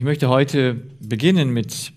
Ich möchte heute beginnen mit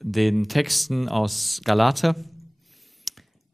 den Texten aus Galater,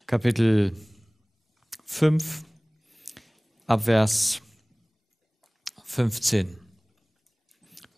Kapitel 5, Abvers 15,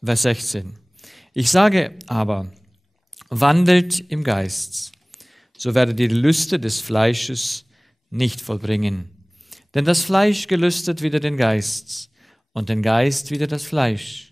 Vers 16. Ich sage aber, wandelt im Geist, so werdet ihr die Lüste des Fleisches nicht vollbringen. Denn das Fleisch gelüstet wieder den Geist und den Geist wieder das Fleisch.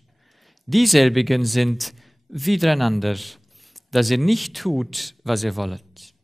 Dieselbigen sind widereinander, dass ihr nicht tut, was ihr wollet.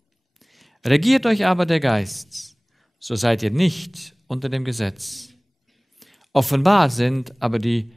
Regiert euch aber der Geist, so seid ihr nicht unter dem Gesetz. Offenbar sind aber die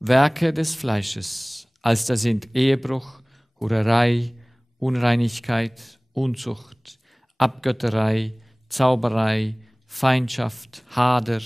Werke des Fleisches, als da sind Ehebruch, Hurerei, Unreinigkeit, Unzucht, Abgötterei, Zauberei, Feindschaft, Hader,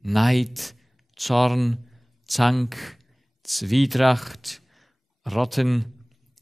Neid, Zorn, Zank, Zwietracht, Rotten,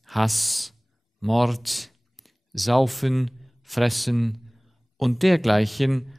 Hass, Mord, Saufen, Fressen und dergleichen,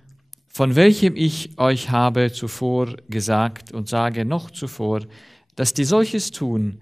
von welchem ich euch habe zuvor gesagt und sage noch zuvor, dass die solches tun,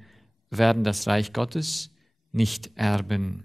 werden das Reich Gottes nicht erben.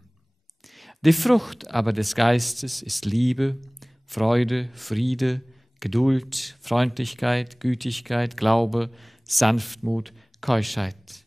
Die Frucht aber des Geistes ist Liebe, Freude, Friede, Geduld, Freundlichkeit, Gütigkeit, Glaube, Sanftmut, Keuschheit.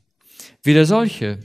Wider solche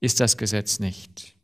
ist das Gesetz nicht.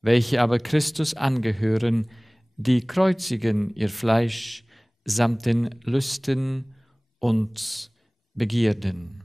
Welche aber Christus angehören, die kreuzigen ihr Fleisch samt den Lüsten und Begierden.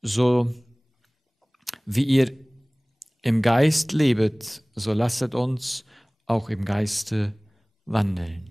So wie ihr im Geist lebet, so lasset uns auch im Geiste wandeln.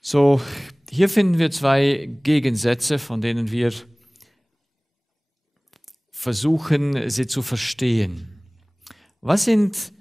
So, hier finden wir zwei Gegensätze, von denen wir versuchen, sie zu verstehen. Was sind,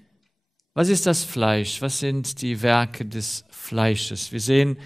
was ist das Fleisch? Was sind die Werke des Fleisches? Wir sehen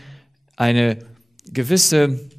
eine gewisse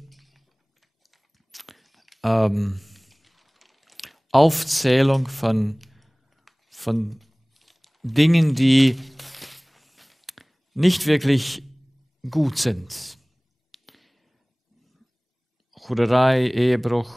ähm, Aufzählung von, von Dingen, die nicht wirklich gut sind. Hurerei, Ehebruch,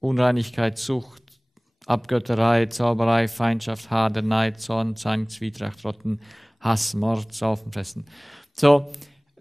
Unreinigkeit, Sucht, Abgötterei, Zauberei, Feindschaft, Hader, Neid, Zorn, Zank, Zwietracht, Rotten, Hass, Mord, Saufen, Fressen. So,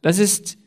das ist,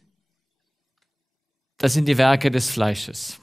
das sind die Werke des Fleisches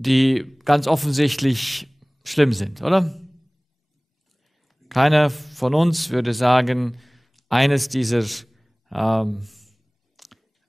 die ganz offensichtlich schlimm sind, oder? Keiner von uns würde sagen, eines dieser ähm,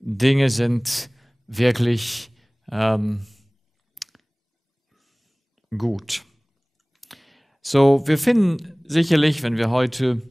Dinge sind wirklich ähm, gut. So, wir finden sicherlich, wenn wir heute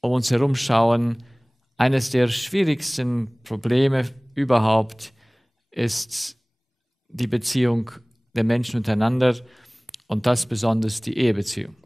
um uns herum schauen, eines der schwierigsten Probleme überhaupt ist die Beziehung der Menschen untereinander und das besonders die Ehebeziehung.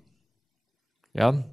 Ja,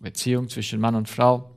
Beziehung zwischen Mann und Frau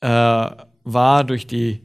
äh, war durch die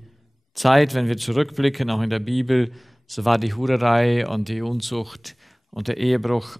Zeit, wenn wir zurückblicken, auch in der Bibel, so war die Hurerei und die Unzucht und der Ehebruch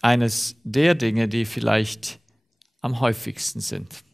eines der Dinge, die vielleicht am häufigsten sind.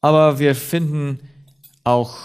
Aber wir finden auch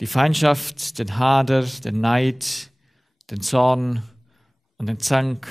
die Feindschaft, den Hader, den Neid, den Zorn und den Zank.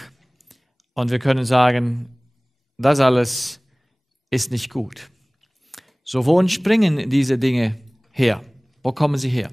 Und wir können sagen, das alles ist nicht gut. So, wo entspringen diese Dinge her? Wo kommen sie her?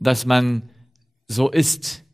Dass man so ist,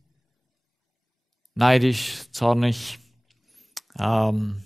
neidisch, zornig. Ähm,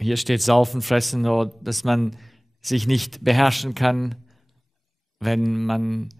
hier steht saufen, fressen, dass man sich nicht beherrschen kann, wenn man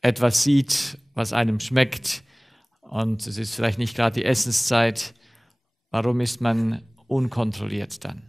etwas sieht, was einem schmeckt und es ist vielleicht nicht gerade die Essenszeit, warum ist man unkontrolliert dann?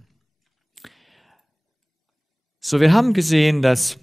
So, wir haben gesehen, dass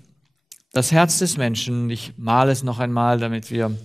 das Herz des Menschen, ich male es noch einmal, damit wir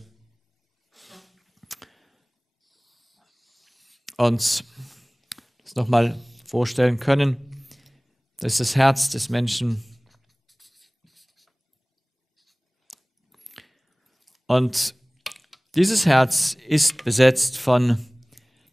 uns das nochmal vorstellen können, dass das Herz des Menschen Und dieses Herz ist besetzt von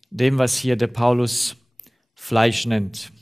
dem, was hier der Paulus Fleisch nennt.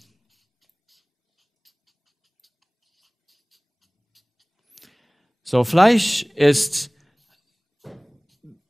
So, Fleisch ist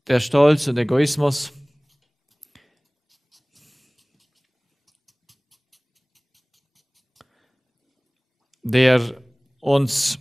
der Stolz und Egoismus. der uns,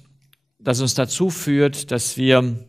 das uns dazu führt, dass wir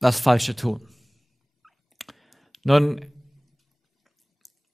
das Falsche tun. Nun,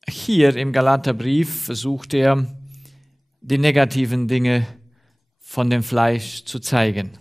hier im Galaterbrief versucht er, die negativen Dinge von dem Fleisch zu zeigen.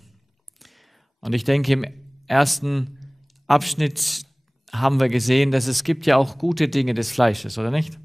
Und ich denke, im ersten Abschnitt haben wir gesehen, dass es gibt ja auch gute Dinge des Fleisches, oder nicht?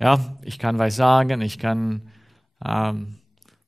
Ja, ich kann was sagen, ich kann ähm,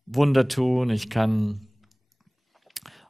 Wunder tun, ich kann.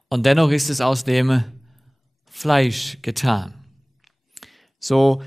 Und dennoch ist es aus dem Fleisch getan. So,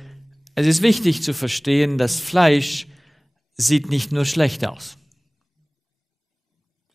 es ist wichtig zu verstehen, dass Fleisch sieht nicht nur schlecht aus.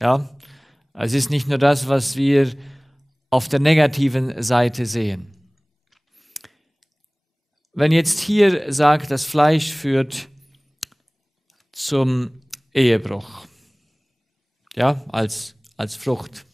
Ja, es ist nicht nur das, was wir auf der negativen Seite sehen. Wenn jetzt hier sagt, das Fleisch führt zum Ehebruch, ja, als, als Frucht.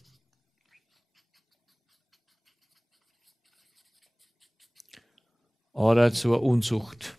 Oder zur Unzucht.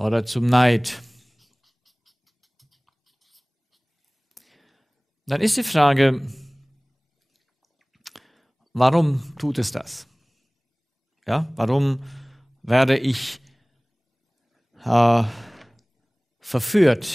Oder zum Neid. Dann ist die Frage, warum tut es das? Ja, warum werde ich äh, verführt?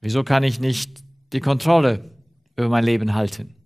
Wieso kann ich nicht die Kontrolle über mein Leben halten?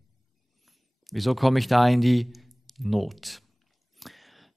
Wieso komme ich da in die Not?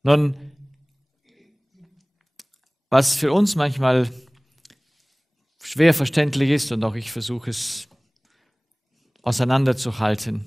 Nun, was für uns manchmal schwer verständlich ist und auch ich versuche es auseinanderzuhalten,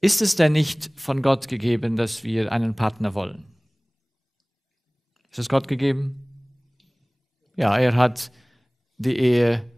ist es denn nicht von Gott gegeben, dass wir einen Partner wollen? Ist es Gott gegeben? Ja, er hat die Ehe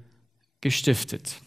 gestiftet.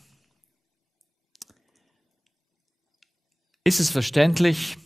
Ist es verständlich,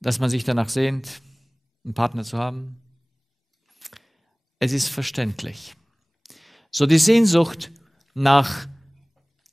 dass man sich danach sehnt, einen Partner zu haben? Es ist verständlich. So die Sehnsucht nach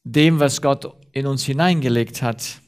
dem, was Gott in uns hineingelegt hat,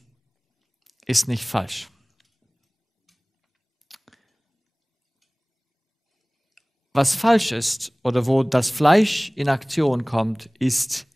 ist nicht falsch. Was falsch ist oder wo das Fleisch in Aktion kommt, ist,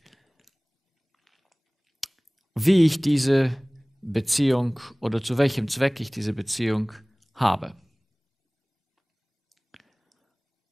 wie ich diese Beziehung oder zu welchem Zweck ich diese Beziehung habe.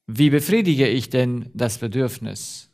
Wie befriedige ich denn das Bedürfnis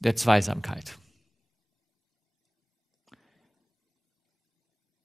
der Zweisamkeit?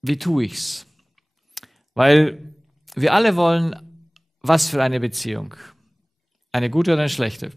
Wie tue ich's? Weil wir alle wollen was für eine Beziehung? Eine gute oder eine schlechte?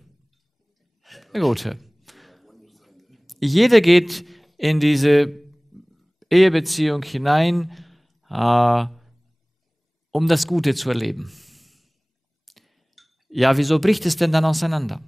Eine gute. Jeder geht in diese Ehebeziehung hinein, äh, um das Gute zu erleben. Ja, wieso bricht es denn dann auseinander?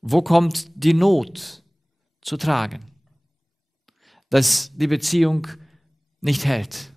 Wo kommt die Not zu tragen, dass die Beziehung nicht hält?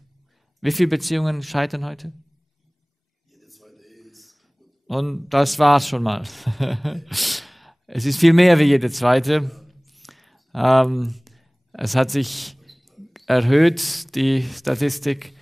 Wie viele Beziehungen scheitern heute? Und das war's schon mal. es ist viel mehr wie jede zweite. Ähm, es hat sich erhöht, die Statistik.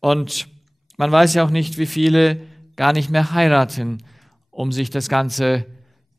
Und man weiß ja auch nicht, wie viele gar nicht mehr heiraten, um sich das ganze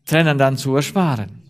Trennen dann zu ersparen.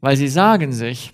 Weil sie sagen sich,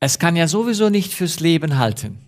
es kann ja sowieso nicht fürs Leben halten.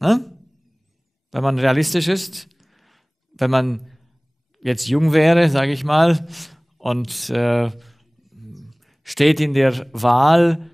Ne? Wenn man realistisch ist, wenn man jetzt jung wäre, sage ich mal, und äh, steht in der Wahl,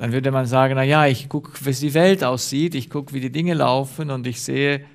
dann würde man sagen, na ja, ich gucke, wie die Welt aussieht, ich gucke, wie die Dinge laufen und ich sehe,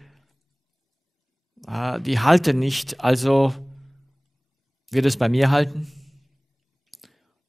ah, die halten nicht, also wird es bei mir halten?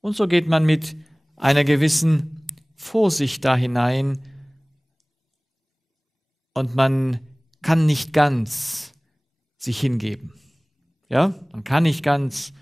Und so geht man mit einer gewissen Vorsicht da hinein und man kann nicht ganz sich hingeben. Ja, man kann nicht ganz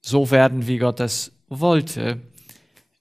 so werden, wie Gott das wollte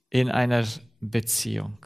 in einer Beziehung.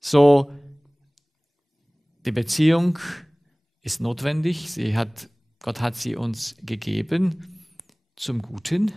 So, die Beziehung ist notwendig. Sie hat, Gott hat sie uns gegeben zum Guten.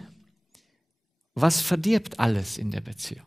Was verdirbt alles in der Beziehung?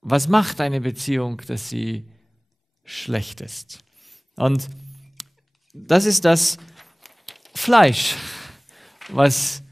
Was macht eine Beziehung, dass sie schlecht ist? Und das ist das Fleisch, was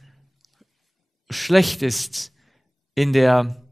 schlecht ist in der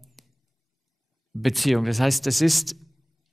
Beziehung. Das heißt, es ist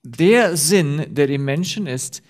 der Sinn, der im Menschen ist,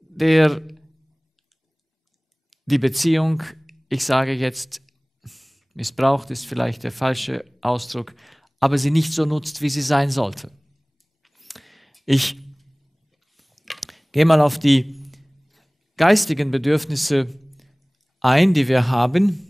der die Beziehung, ich sage jetzt, missbraucht ist vielleicht der falsche Ausdruck, aber sie nicht so nutzt, wie sie sein sollte. Ich gehe mal auf die geistigen Bedürfnisse ein, die wir haben.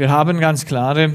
Wir haben ganz klare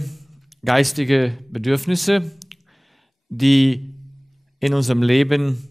geistige Bedürfnisse, die in unserem Leben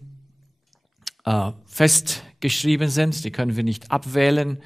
äh, festgeschrieben sind. Die können wir nicht abwählen,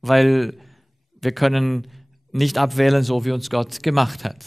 weil wir können nicht abwählen, so wie uns Gott gemacht hat.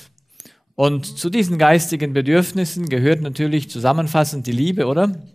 Und zu diesen geistigen Bedürfnissen gehört natürlich zusammenfassend die Liebe, oder?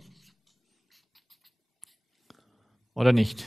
Oder nicht?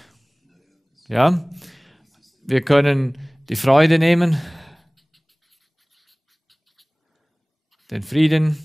Ja? Wir können die Freude nehmen, den Frieden.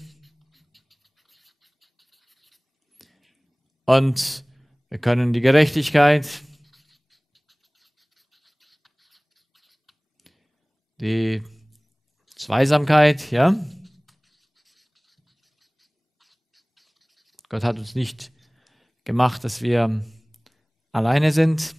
Und wir können die Gerechtigkeit, die Zweisamkeit, ja. Gott hat uns nicht gemacht, dass wir alleine sind.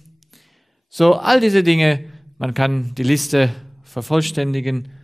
So, all diese Dinge, man kann die Liste vervollständigen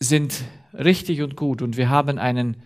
sind richtig und gut und wir haben einen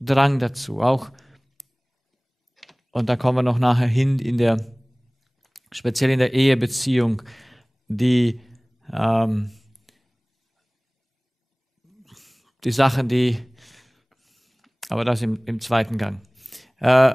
Drang dazu. Auch, und da kommen wir noch nachher hin, in der, speziell in der Ehebeziehung, die, ähm, die Sachen, die, aber das im, im zweiten Gang. Äh,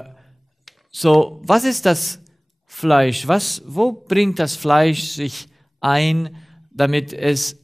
so, was ist das Fleisch? Was, wo bringt das Fleisch sich ein, damit es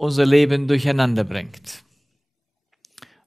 unser Leben durcheinander bringt.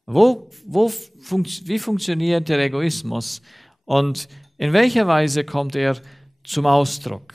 Wo, wo funkt, wie funktioniert der Egoismus und in welcher Weise kommt er zum Ausdruck?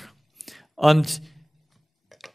Und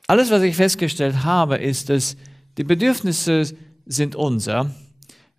alles, was ich festgestellt habe, ist, dass die Bedürfnisse sind unser.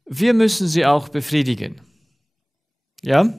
Wir müssen sie auch befriedigen. Ja?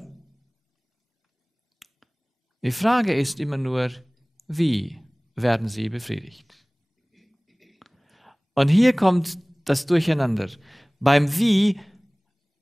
Die Frage ist immer nur, wie werden sie befriedigt? Und hier kommt das Durcheinander. Beim Wie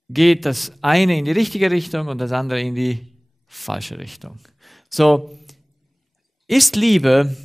geht das eine in die richtige Richtung und das andere in die falsche Richtung. So, ist Liebe,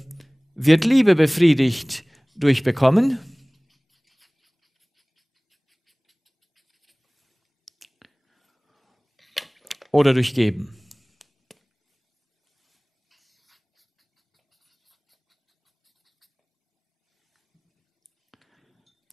wird Liebe befriedigt durch Bekommen? Oder durch Geben?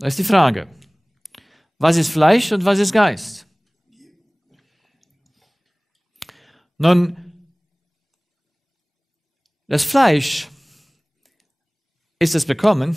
Das ist die Frage. Was ist Fleisch und was ist Geist? Nun, das Fleisch ist das Bekommen,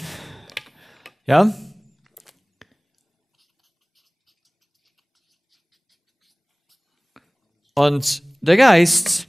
ja? Und der Geist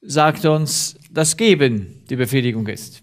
sagt uns, dass Geben die Befriedigung ist.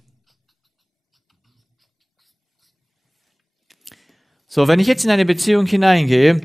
So, wenn ich jetzt in eine Beziehung hineingehe,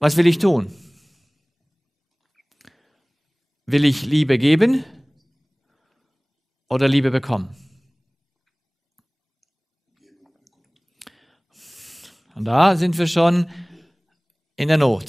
was will ich tun? Will ich Liebe geben oder Liebe bekommen? Und da sind wir schon in der Not.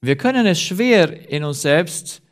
Wir können es schwer in uns selbst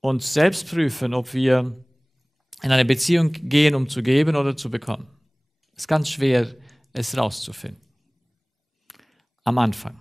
uns selbst prüfen, ob wir in eine Beziehung gehen, um zu geben oder zu bekommen. Es ist ganz schwer, es rauszufinden. Am Anfang.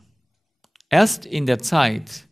Erst in der Zeit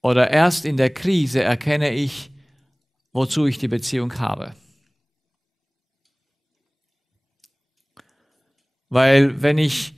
oder erst in der Krise erkenne ich, wozu ich die Beziehung habe. Weil wenn ich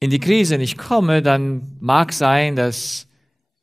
in die Krise nicht komme, dann mag sein, dass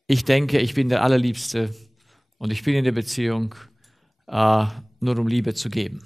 ich denke, ich bin der Allerliebste und ich bin in der Beziehung äh, nur um Liebe zu geben.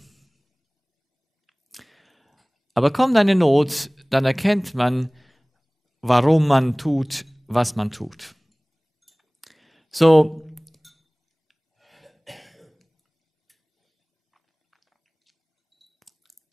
Aber kommt eine Not, dann erkennt man, warum man tut, was man tut. So,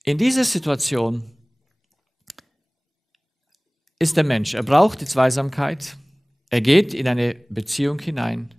in dieser Situation ist der Mensch, er braucht die Zweisamkeit, er geht in eine Beziehung hinein,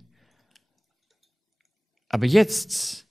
aber jetzt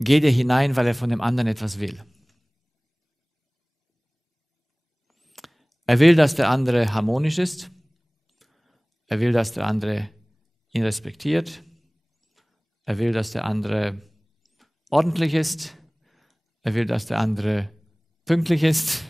geht er hinein, weil er von dem anderen etwas will. Er will, dass der andere harmonisch ist. Er will, dass der andere ihn respektiert. Er will, dass der andere ordentlich ist. Er will, dass der andere pünktlich ist.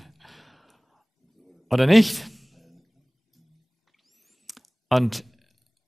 Oder nicht? Und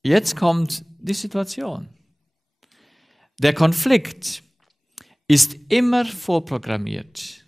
jetzt kommt die Situation. Der Konflikt ist immer vorprogrammiert.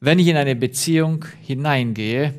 Wenn ich in eine Beziehung hineingehe,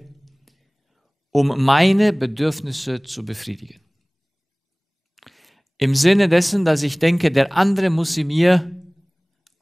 um meine Bedürfnisse zu befriedigen. Im Sinne dessen, dass ich denke, der andere muss sie mir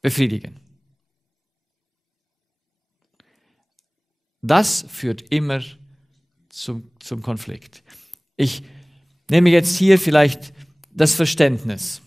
befriedigen. Das führt immer zum, zum Konflikt. Ich nehme jetzt hier vielleicht das Verständnis,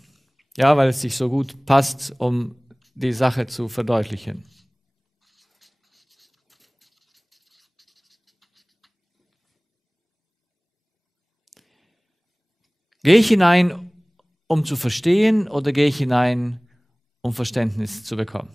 ja, weil es sich so gut passt, um die Sache zu verdeutlichen. Gehe ich hinein, um zu verstehen oder gehe ich hinein, um Verständnis zu bekommen?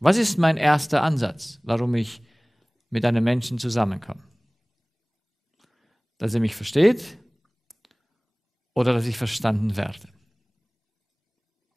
Was ist mein erster Ansatz, warum ich mit einem Menschen zusammenkomme? Dass er mich versteht oder dass ich verstanden werde?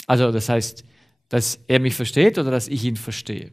Also das heißt, dass er mich versteht oder dass ich ihn verstehe?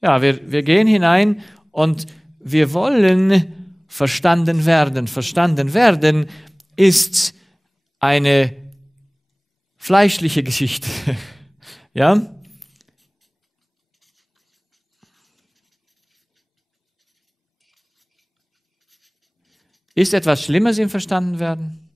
Ja, wir, wir gehen hinein und wir wollen verstanden werden. Verstanden werden ist eine fleischliche Geschichte. ja? Ist etwas Schlimmes im Verstanden werden?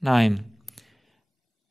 Nein.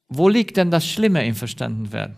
Wo liegt denn das Schlimme im Verstanden werden?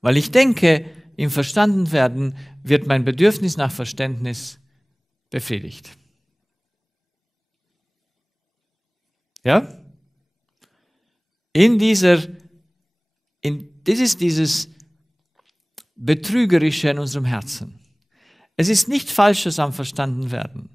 Weil ich denke, im Verstandenwerden wird mein Bedürfnis nach Verständnis befriedigt. Ja? In dieser, in, das ist dieses Betrügerische in unserem Herzen. Es ist nicht falsches am Verstandenwerden.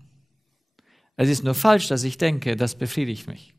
Es ist nur falsch, dass ich denke, das befriedigt mich.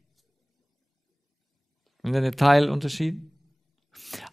Und ein Teilunterschied?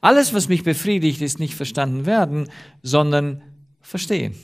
Alles, was mich befriedigt, ist nicht verstanden werden, sondern verstehen.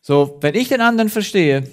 So, wenn ich den anderen verstehe,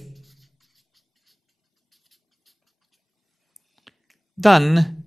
dann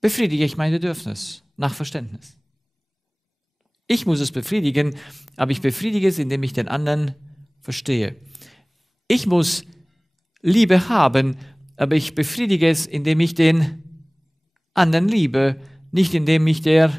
befriedige ich mein Bedürfnis nach Verständnis. Ich muss es befriedigen, aber ich befriedige es, indem ich den anderen verstehe. Ich muss Liebe haben, aber ich befriedige es, indem ich den anderen liebe, nicht indem mich der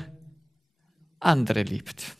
andere liebt.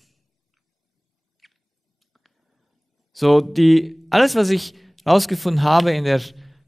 So, die, alles, was ich herausgefunden habe in der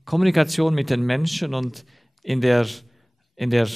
Kommunikation mit den Menschen und in der, in der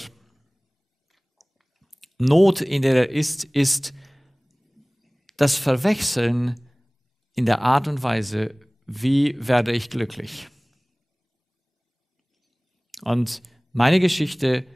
Not, in der er ist, ist das Verwechseln in der Art und Weise, wie werde ich glücklich. Und meine Geschichte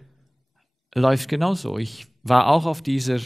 läuft genauso. Ich war auch auf dieser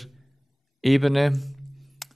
Ebene,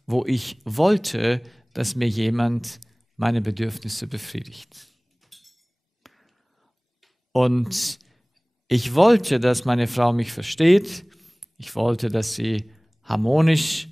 wo ich wollte, dass mir jemand meine Bedürfnisse befriedigt. Und ich wollte, dass meine Frau mich versteht. Ich wollte, dass sie harmonisch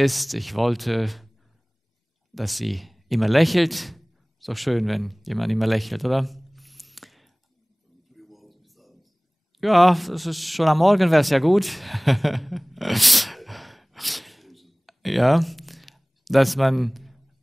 ist. Ich wollte, dass sie immer lächelt. Ist doch schön, wenn jemand immer lächelt, oder? Ja, das ist schon am Morgen wäre es ja gut. ja, dass man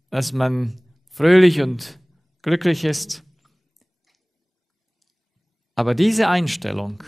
dass man fröhlich und glücklich ist. Aber diese Einstellung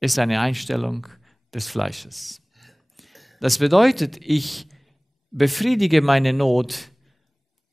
ist eine Einstellung des Fleisches. Das bedeutet, ich befriedige meine Not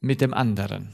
mit dem anderen.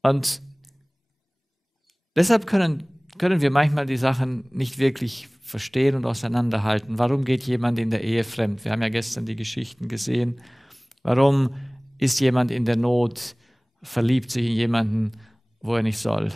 Und deshalb können, können wir manchmal die Sachen nicht wirklich verstehen und auseinanderhalten. Warum geht jemand in der Ehe fremd? Wir haben ja gestern die Geschichten gesehen. Warum ist jemand in der Not, verliebt sich in jemanden, wo er nicht soll?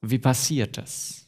Wie passiert das?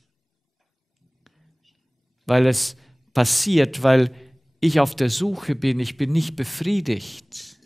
Weil es passiert, weil ich auf der Suche bin, ich bin nicht befriedigt.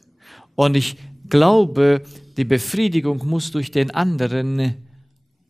Und ich glaube, die Befriedigung muss durch den anderen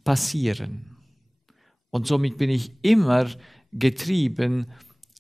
passieren. Und somit bin ich immer getrieben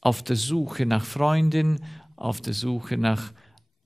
auf der Suche nach Freundin, auf der Suche nach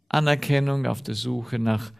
Anerkennung, auf der Suche nach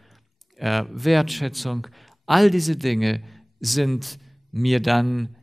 äh, Wertschätzung. All diese Dinge sind mir dann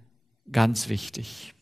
ganz wichtig.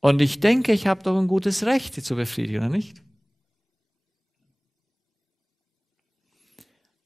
Und ich denke, ich habe doch ein gutes Recht, sie zu befriedigen, oder nicht?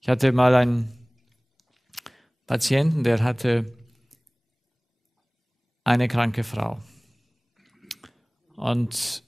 Ich hatte mal einen Patienten, der hatte eine kranke Frau. Und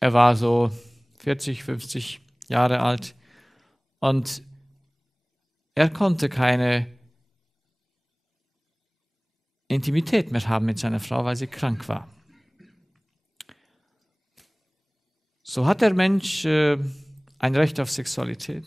er war so 40, 50 Jahre alt. Und er konnte keine Intimität mehr haben mit seiner Frau, weil sie krank war. So hat der Mensch äh, ein Recht auf Sexualität.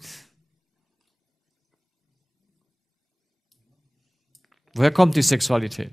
Woher kommt die Sexualität?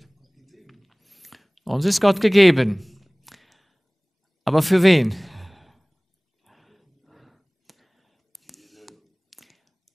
Uns ist Gott gegeben. Aber für wen?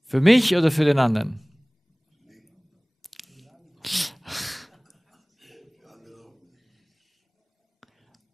Für mich oder für den anderen?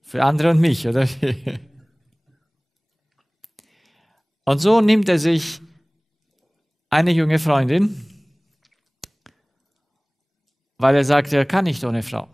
Für andere und mich, oder? Und so nimmt er sich eine junge Freundin, weil er sagt, er kann nicht ohne Frau.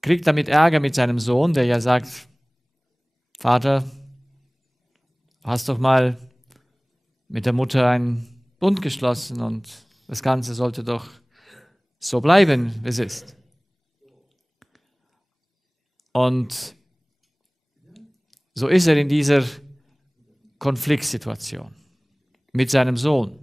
Kriegt damit Ärger mit seinem Sohn, der ja sagt, Vater, hast doch mal mit der Mutter einen Bund geschlossen und das Ganze sollte doch so bleiben, wie es ist. Und so ist er in dieser Konfliktsituation mit seinem Sohn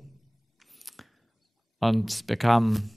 und bekam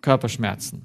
Körperschmerzen.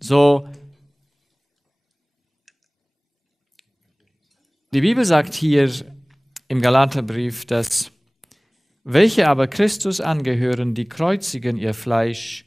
So, die Bibel sagt hier im Galaterbrief, dass welche aber Christus angehören, die kreuzigen ihr Fleisch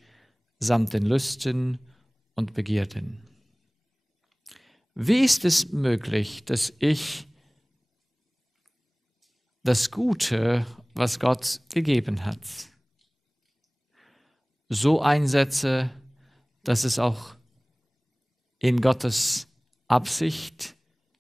samt den Lüsten und Begierden. Wie ist es möglich, dass ich das Gute, was Gott gegeben hat, so einsetze, dass es auch in Gottes Absicht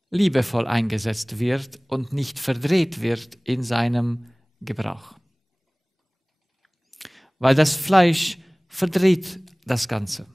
liebevoll eingesetzt wird und nicht verdreht wird in seinem Gebrauch. Weil das Fleisch verdreht das Ganze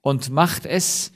und macht es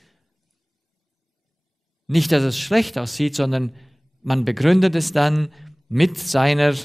nicht, dass es schlecht aussieht, sondern man begründet es dann mit seiner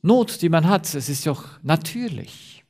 Not, die man hat. Es ist doch natürlich.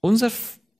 Unser,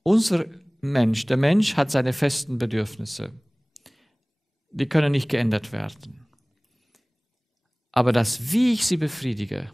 unser Mensch, der Mensch hat seine festen Bedürfnisse. Die können nicht geändert werden. Aber das, wie ich sie befriedige,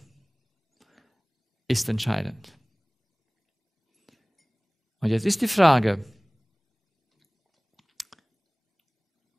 ist entscheidend. Und jetzt ist die Frage,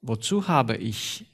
wozu habe ich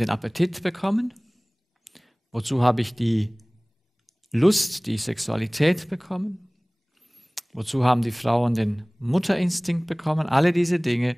den Appetit bekommen? Wozu habe ich die Lust, die Sexualität bekommen? Wozu haben die Frauen den Mutterinstinkt bekommen? Alle diese Dinge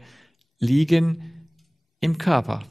liegen im Körper.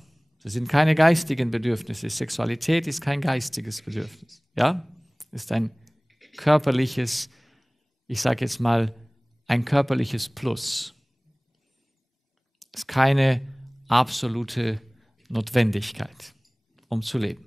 Das sind keine geistigen Bedürfnisse. Sexualität ist kein geistiges Bedürfnis. Ja? Ist ein körperliches ich sage jetzt mal, ein körperliches Plus. Das ist keine absolute Notwendigkeit, um zu leben.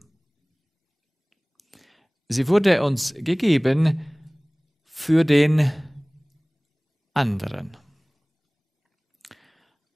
sie wurde uns gegeben für den anderen.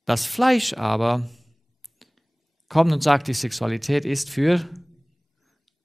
Das Fleisch aber kommt und sagt, die Sexualität ist für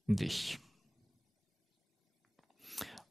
dich.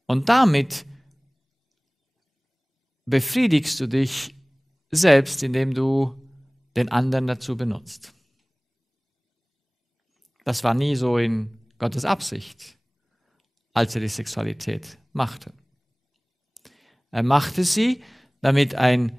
Und damit befriedigst du dich selbst, indem du den anderen dazu benutzt. Das war nie so in Gottes Absicht, als er die Sexualität machte. Er machte sie, damit ein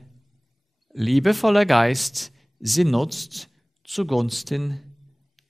liebevoller Geist sie nutzt zugunsten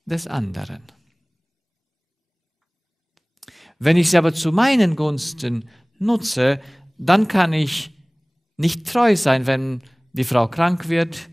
des anderen. Wenn ich sie aber zu meinen Gunsten nutze, dann kann ich nicht treu sein, wenn die Frau krank wird.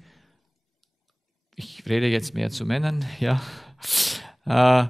Ich rede jetzt mehr zu Männern, ja. Äh,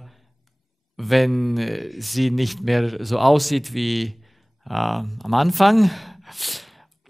wenn sie nicht mehr so aussieht wie äh, am Anfang,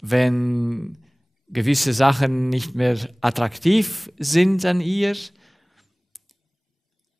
wenn gewisse Sachen nicht mehr attraktiv sind an ihr,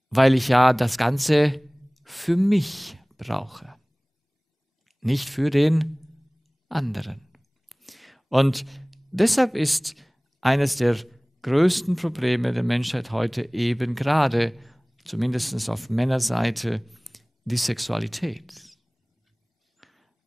weil ich ja das Ganze für mich brauche, nicht für den anderen. Und deshalb ist eines der größten Probleme der Menschheit heute eben gerade, zumindest auf Männerseite, die Sexualität.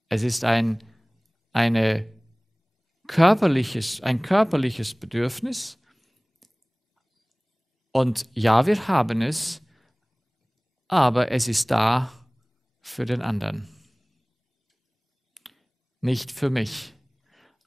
Es ist ein, eine körperliches, ein körperliches Bedürfnis. Und ja, wir haben es, aber es ist da für den anderen, nicht für mich.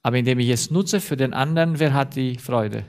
Aber indem ich es nutze für den anderen, wer hat die Freude?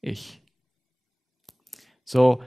Ich. So,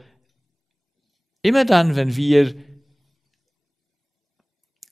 immer dann, wenn wir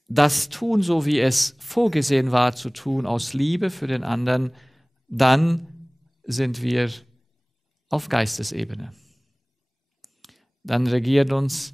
das tun, so wie es vorgesehen war zu tun, aus Liebe für den anderen, dann sind wir auf Geistesebene. Dann regiert uns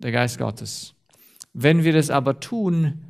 der Geist Gottes. Wenn wir es aber tun,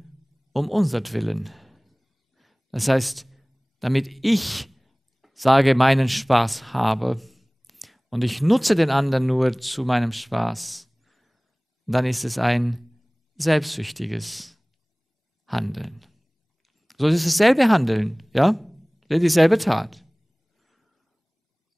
um unsertwillen, das heißt, damit ich sage, meinen Spaß habe und ich nutze den anderen nur zu meinem Spaß, dann ist es ein selbstsüchtiges Handeln. So ist es dasselbe Handeln, ja? Dieselbe Tat.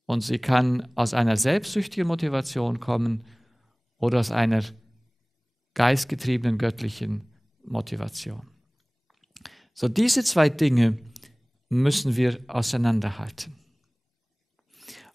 Und sie kann aus einer selbstsüchtigen Motivation kommen oder aus einer geistgetriebenen göttlichen Motivation. So diese zwei Dinge müssen wir auseinanderhalten.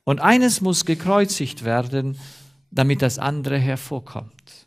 Und eines muss gekreuzigt werden, damit das andere hervorkommt.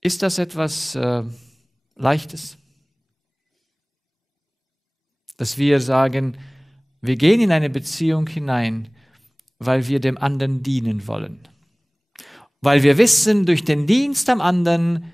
Ist das etwas äh, Leichtes? Dass wir sagen, wir gehen in eine Beziehung hinein, weil wir dem anderen dienen wollen. Weil wir wissen, durch den Dienst am anderen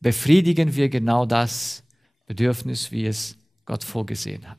befriedigen wir genau das Bedürfnis, wie es Gott vorgesehen hat.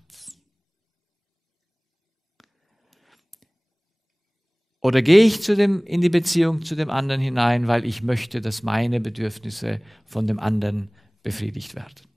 Oder gehe ich zu dem, in die Beziehung zu dem anderen hinein, weil ich möchte, dass meine Bedürfnisse von dem anderen befriedigt werden?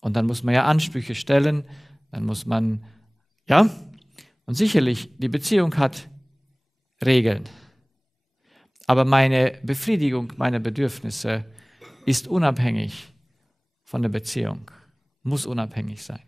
Und dann muss man ja Ansprüche stellen, dann muss man, ja, und sicherlich, die Beziehung hat Regeln. Aber meine Befriedigung meiner Bedürfnisse ist unabhängig von der Beziehung, muss unabhängig sein.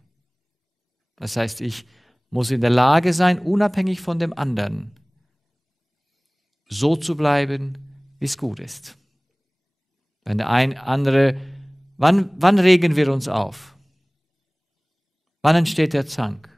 Das heißt, ich muss in der Lage sein, unabhängig von dem anderen, so zu bleiben, wie es gut ist. Wenn der ein andere, wann, wann regen wir uns auf? Wann entsteht der Zank?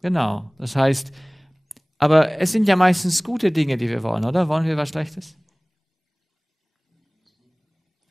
Genau, das heißt, aber es sind ja meistens gute Dinge, die wir wollen, oder? Wollen wir was Schlechtes?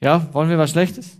Ja, wollen wir was Schlechtes?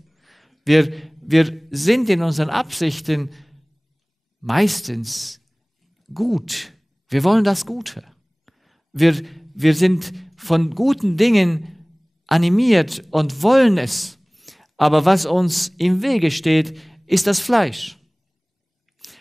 Wir, wir sind in unseren Absichten meistens gut. Wir wollen das Gute. Wir, wir sind von guten Dingen animiert und wollen es. Aber was uns im Wege steht, ist das Fleisch.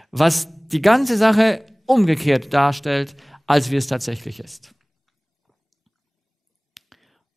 Was die ganze Sache umgekehrt darstellt, als wie es tatsächlich ist.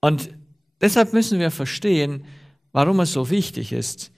Und deshalb müssen wir verstehen, warum es so wichtig ist,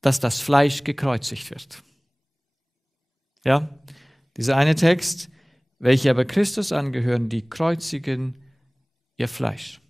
dass das Fleisch gekreuzigt wird. Ja? Dieser eine Text, welche aber Christus angehören, die kreuzigen ihr Fleisch.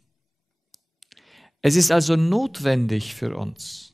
Es ist also notwendig für uns,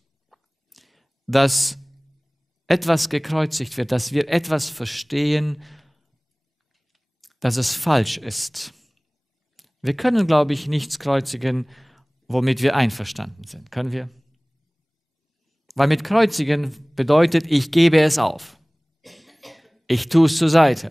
dass etwas gekreuzigt wird, dass wir etwas verstehen, dass es falsch ist. Wir können, glaube ich, nichts kreuzigen, womit wir einverstanden sind. Können wir? Weil mit kreuzigen bedeutet, ich gebe es auf. Ich tue es zur Seite.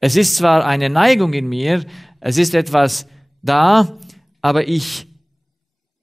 Es ist zwar eine Neigung in mir, es ist etwas da, aber ich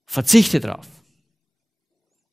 verzichte darauf.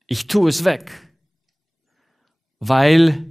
Ich tue es weg, weil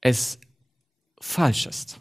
es falsch ist.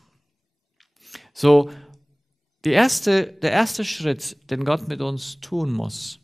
So, erste, der erste Schritt, den Gott mit uns tun muss,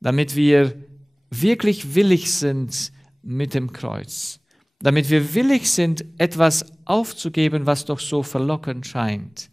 damit wir wirklich willig sind mit dem Kreuz, damit wir willig sind, etwas aufzugeben, was doch so verlockend scheint,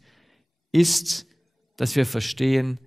ist, dass wir verstehen,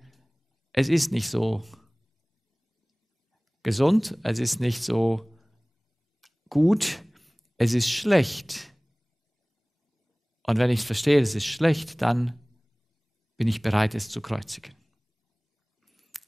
es ist nicht so gesund, es ist nicht so gut, es ist schlecht. Und wenn ich verstehe, es ist schlecht, dann bin ich bereit, es zu kreuzigen.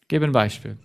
Ich gebe ein Beispiel.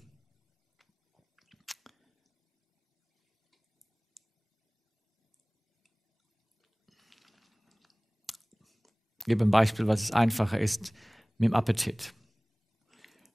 Ich gebe ein Beispiel, was es einfacher ist mit dem Appetit.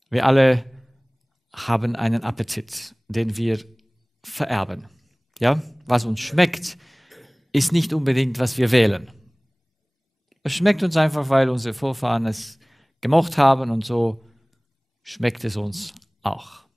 Wir alle haben einen Appetit, den wir vererben. Ja? Was uns schmeckt, ist nicht unbedingt, was wir wählen. Es schmeckt uns einfach, weil unsere Vorfahren es gemocht haben und so schmeckt es uns auch.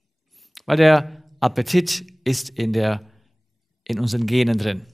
Weil der Appetit ist in, der, in unseren Genen drin,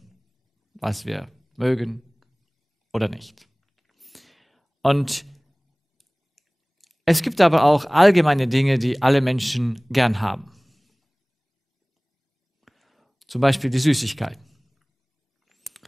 was wir mögen oder nicht. Und es gibt aber auch allgemeine Dinge, die alle Menschen gern haben. Zum Beispiel die Süßigkeiten.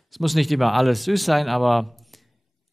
Es muss nicht immer alles süß sein, aber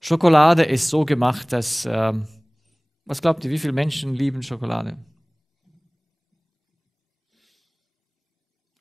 Schokolade ist so gemacht, dass, äh, was glaubt ihr, wie viele Menschen lieben Schokolade?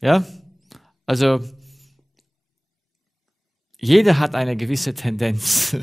Ja? Also, jeder hat eine gewisse Tendenz,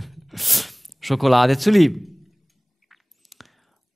Schokolade zu lieben.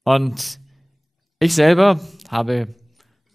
Und ich selber habe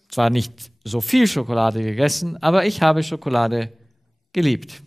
zwar nicht so viel Schokolade gegessen, aber ich habe Schokolade geliebt.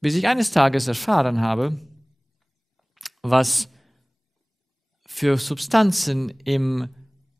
Bis ich eines Tages erfahren habe, was für Substanzen im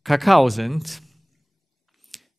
Kakao sind,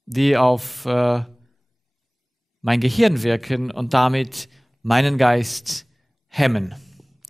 die auf äh, mein Gehirn wirken und damit meinen Geist hemmen,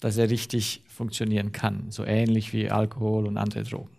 dass er richtig funktionieren kann, so ähnlich wie Alkohol und andere Drogen.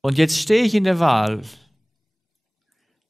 Und jetzt stehe ich in der Wahl,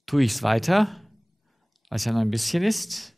tue ich es weiter, was ja noch ein bisschen ist,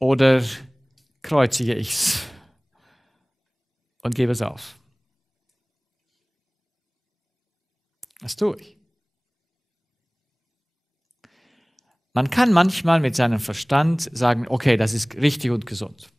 oder kreuzige ich es und gebe es auf. Was tue ich? Man kann manchmal mit seinem Verstand sagen, okay, das ist richtig und gesund.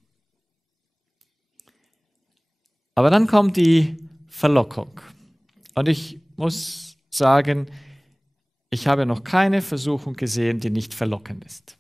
Aber dann kommt die Verlockung. Und ich muss sagen, ich habe noch keine Versuchung gesehen, die nicht verlockend ist.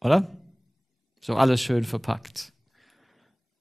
Oder? So alles schön verpackt.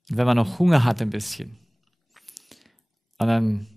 Und wenn man noch Hunger hat ein bisschen, und dann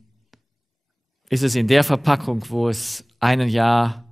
ist es in der Verpackung, wo es einen Jahr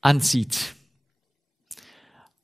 anzieht.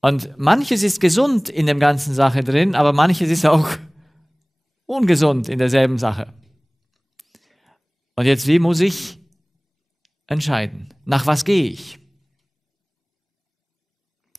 Und manches ist gesund in der ganzen Sache drin, aber manches ist auch ungesund in derselben Sache. Und jetzt, wie muss ich entscheiden? Nach was gehe ich?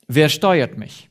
Wer steuert mich?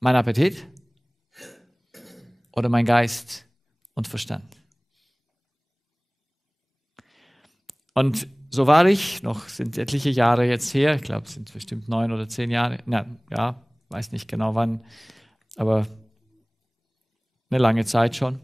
Mein Appetit oder mein Geist und Verstand? Und so war ich, noch sind etliche Jahre jetzt her, ich glaube, es sind bestimmt neun oder zehn Jahre, na, ja, weiß nicht genau wann, aber eine lange Zeit schon,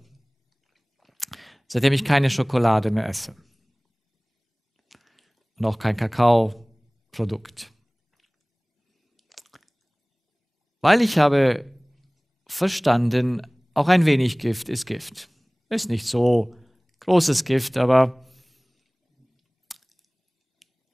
seitdem ich keine Schokolade mehr esse und auch kein Kakaoprodukt. Weil ich habe verstanden, auch ein wenig Gift ist Gift. Ist nicht so großes Gift, aber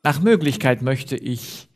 nach Möglichkeit möchte ich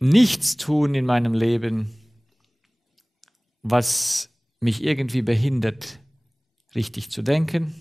nichts tun in meinem Leben, was mich irgendwie behindert, richtig zu denken,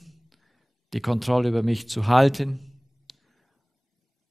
die Kontrolle über mich zu halten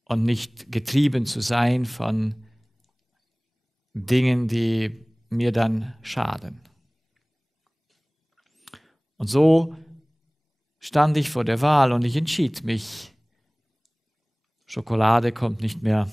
und nicht getrieben zu sein von Dingen, die mir dann schaden. Und so stand ich vor der Wahl und ich entschied mich, Schokolade kommt nicht mehr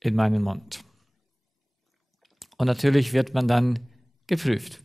in meinen Mund. Und natürlich wird man dann geprüft.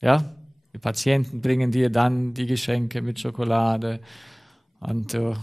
Ja, die Patienten bringen dir dann die Geschenke mit Schokolade und du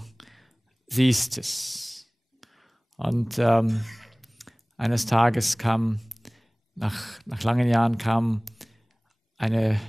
siehst es. Und ähm, eines Tages kam, nach, nach langen Jahren kam eine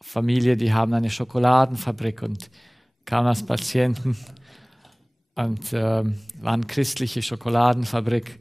Familie, die haben eine Schokoladenfabrik und kamen als Patienten und äh, war eine christliche Schokoladenfabrik.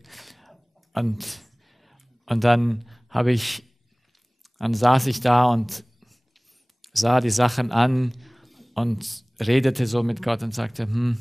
Und, und dann habe ich, dann saß ich da und sah die Sachen an und redete so mit Gott und sagte, hm,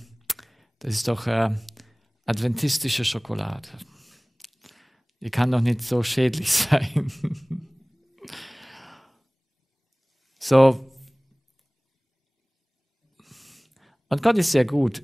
das ist doch äh, adventistische Schokolade. Die kann doch nicht so schädlich sein. so. Und Gott ist sehr gut.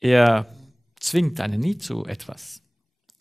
Er zwingt einen nie zu etwas.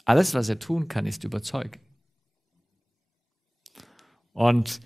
Alles, was er tun kann, ist überzeugen. Und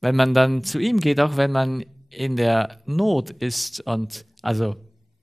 wenn man dann zu ihm geht, auch wenn man in der Not ist und also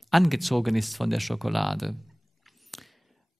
angezogen ist von der Schokolade.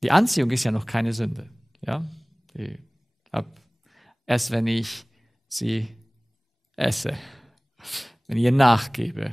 Die Anziehung ist ja noch keine Sünde. Ja? Ab, erst wenn ich sie esse, wenn ich ihr nachgebe,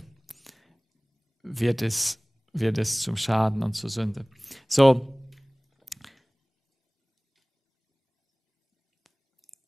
wird es wird es zum Schaden und zur Sünde. So,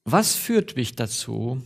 was führt mich dazu,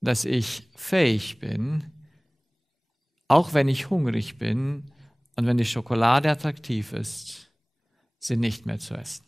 dass ich fähig bin, auch wenn ich hungrig bin und wenn die Schokolade attraktiv ist, sie nicht mehr zu essen?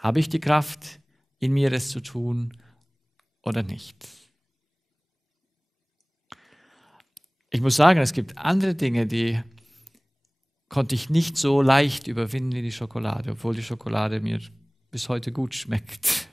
Habe ich die Kraft, in mir es zu tun oder nicht? Ich muss sagen, es gibt andere Dinge, die konnte ich nicht so leicht überwinden wie die Schokolade, obwohl die Schokolade mir bis heute gut schmeckt.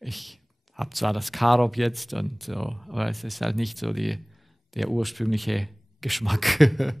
Ich habe zwar das Karob jetzt, und so, aber es ist halt nicht so die, der ursprüngliche Geschmack,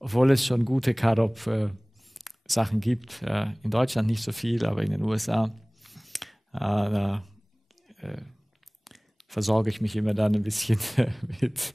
obwohl es schon gute Karob-Sachen gibt. In Deutschland nicht so viel, aber in den USA. Äh, da äh, versorge ich mich immer dann ein bisschen mit,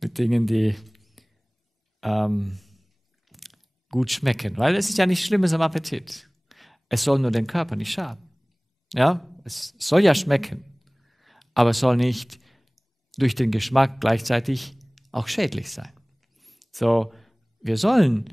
mit Dingen, die ähm, gut schmecken. Weil es ist ja nichts Schlimmes am Appetit. Es soll nur den Körper nicht schaden. Ja, es soll ja schmecken, aber es soll nicht durch den Geschmack gleichzeitig auch schädlich sein. So, wir sollen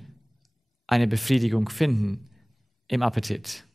eine Befriedigung finden im Appetit,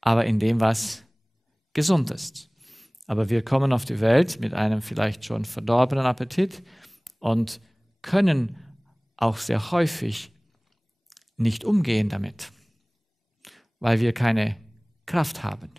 aber in dem, was gesund ist. Aber wir kommen auf die Welt mit einem vielleicht schon verdorbenen Appetit und können auch sehr häufig nicht umgehen damit, weil wir keine Kraft haben.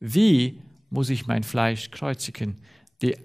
Wie muss ich mein Fleisch kreuzigen? Die,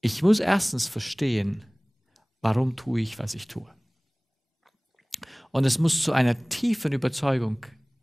ich muss erstens verstehen, warum tue ich, was ich tue. Und es muss zu einer tiefen Überzeugung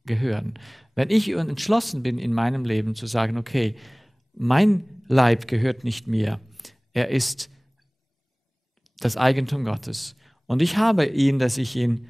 gehören. Wenn ich entschlossen bin in meinem Leben zu sagen, okay, mein Leib gehört nicht mir. Er ist das Eigentum Gottes. Und ich habe ihn, dass ich ihn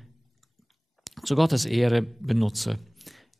zu Gottes Ehre benutze.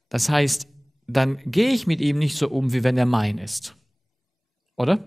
Das heißt, dann gehe ich mit ihm nicht so um, wie wenn er mein ist. Oder?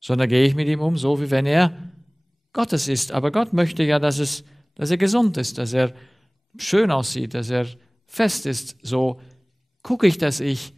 Sondern gehe ich mit ihm um, so wie wenn er Gottes ist. Aber Gott möchte ja, dass, es, dass er gesund ist, dass er schön aussieht, dass er fest ist. So gucke ich, dass ich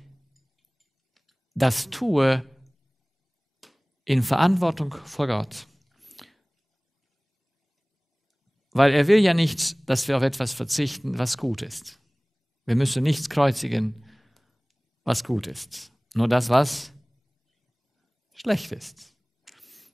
das tue in Verantwortung vor Gott. Weil er will ja nicht, dass wir auf etwas verzichten, was gut ist. Wir müssen nichts kreuzigen, was gut ist. Nur das, was schlecht ist.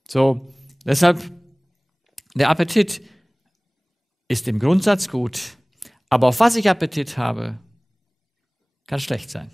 So, deshalb, der Appetit ist im Grundsatz gut, aber auf was ich Appetit habe, kann schlecht sein.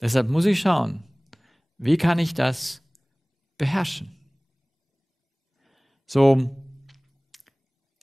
Deshalb muss ich schauen, Wie kann ich das beherrschen? So,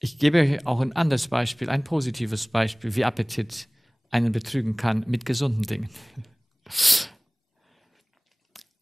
ich gebe euch auch ein anderes Beispiel, ein positives Beispiel, wie Appetit einen betrügen kann mit gesunden Dingen.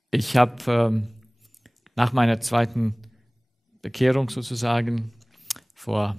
Ich habe ähm, nach meiner zweiten Bekehrung sozusagen vor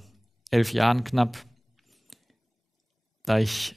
elf Jahren knapp, da ich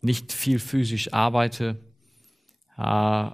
nicht viel physisch arbeite, äh,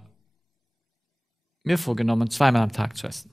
mir vorgenommen, zweimal am Tag zu essen.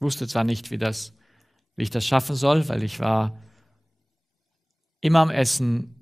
Wusste zwar nicht, wie, das, wie ich das schaffen soll, weil ich war immer am Essen.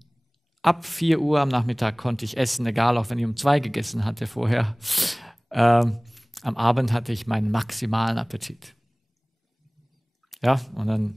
Ab 4 Uhr am Nachmittag konnte ich essen, egal auch wenn ich um zwei gegessen hatte vorher. Ähm, am Abend hatte ich meinen maximalen Appetit. Ja, und dann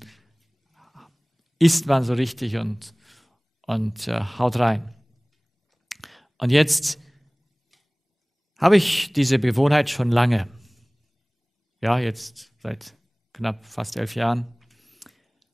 isst man so richtig und, und äh, haut rein. Und jetzt habe ich diese Gewohnheit schon lange. Ja, jetzt seit knapp fast elf Jahren.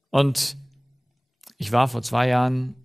Und ich war vor zwei Jahren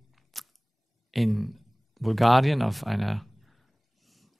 in Bulgarien auf einer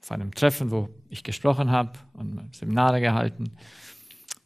auf einem Treffen, wo ich gesprochen habe und Seminare gehalten.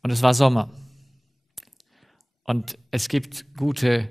Und es war Sommer. Und es gibt gute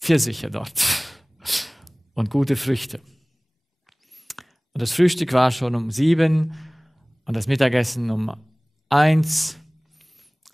Pfirsiche dort und gute Früchte. Und das Frühstück war schon um sieben und das Mittagessen um eins.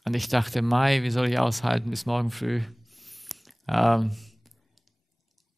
Und ich dachte, Mai, wie soll ich aushalten bis morgen früh? Ähm,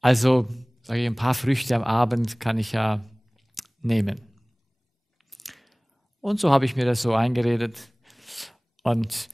also, sage ich, ein paar Früchte am Abend kann ich ja nehmen. Und so habe ich mir das so eingeredet. Und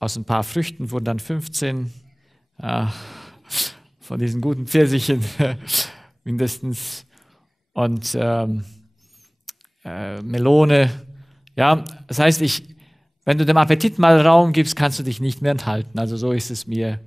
aus ein paar Früchten wurden dann 15 äh, von diesen guten Pfirsichen mindestens. Und ähm, äh, Melone. Ja, das heißt, ich, wenn du dem Appetit mal Raum gibst, kannst du dich nicht mehr enthalten. Also so ist es mir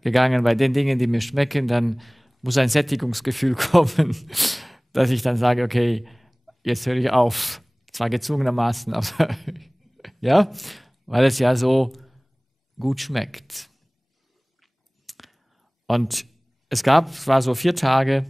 gegangen. Bei den Dingen, die mir schmecken, dann muss ein Sättigungsgefühl kommen, dass ich dann sage, okay, jetzt höre ich auf. Zwar gezwungenermaßen, aber ja, weil es ja so gut schmeckt. Und es gab, es war so vier Tage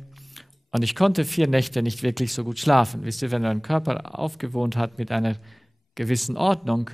und ich konnte vier Nächte nicht wirklich so gut schlafen. Wisst ihr, wenn dein Körper aufgewohnt hat mit einer gewissen Ordnung,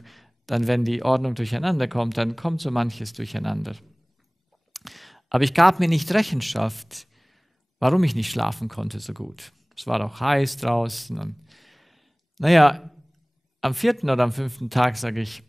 dann wenn die Ordnung durcheinander kommt, dann kommt so manches durcheinander. Aber ich gab mir nicht Rechenschaft, warum ich nicht schlafen konnte so gut. Es war auch heiß draußen und naja, am vierten oder am fünften Tag sage ich,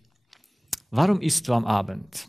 warum isst du am Abend?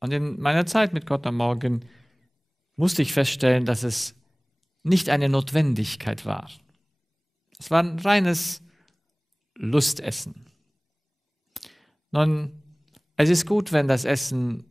Und in meiner Zeit mit Gott am Morgen musste ich feststellen, dass es nicht eine Notwendigkeit war. Es war ein reines Lustessen. Nun, es ist gut, wenn das Essen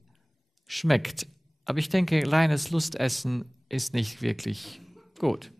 schmeckt, aber ich denke, reines Lustessen ist nicht wirklich gut.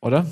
Oder?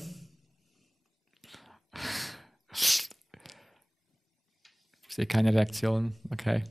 sehe keine Reaktion. Okay.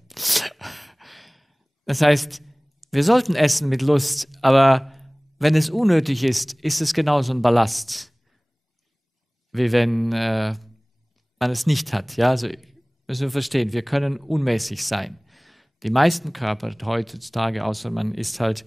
Das heißt, wir sollten essen mit Lust, aber wenn es unnötig ist, ist es genauso ein Ballast, wie wenn äh, man es nicht hat. Ja, also müssen wir verstehen, wir können unmäßig sein. Die meisten Körper heutzutage, außer man ist halt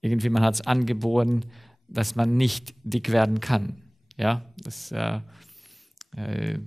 irgendwie, man hat es angeboren, dass man nicht dick werden kann. Ja, das äh, äh,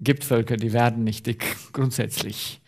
gibt Völker, die werden nicht dick grundsätzlich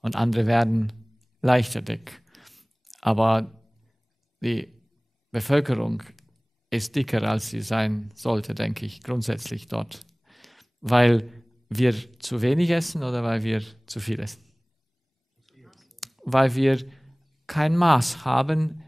und andere werden leichter dick. Aber die Bevölkerung ist dicker, als sie sein sollte, denke ich, grundsätzlich dort. Weil wir zu wenig essen oder weil wir zu viel essen? Weil wir kein Maß haben,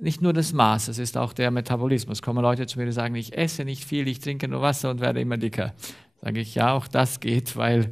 nicht nur das Maß, es ist auch der Metabolismus. Kommen Leute zu mir und sagen, ich esse nicht viel, ich trinke nur Wasser und werde immer dicker. Sage ich, ja, auch das geht, weil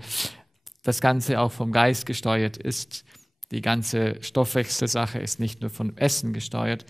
das Ganze auch vom Geist gesteuert ist. Die ganze Stoffwechselsache ist nicht nur vom Essen gesteuert,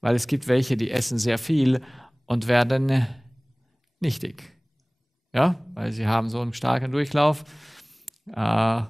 weil es gibt welche, die essen sehr viel und werden nichtig. Ja, weil sie haben so einen starken Durchlauf. Äh,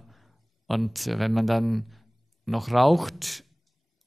und wenn man dann noch raucht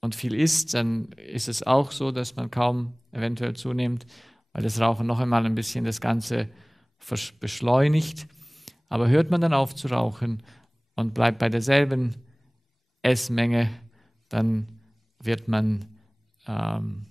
und viel isst, dann ist es auch so, dass man kaum eventuell zunimmt, weil das Rauchen noch einmal ein bisschen das Ganze beschleunigt. Aber hört man dann auf zu rauchen und bleibt bei derselben Essmenge, dann wird man, ähm,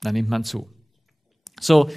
dann nimmt man zu. So,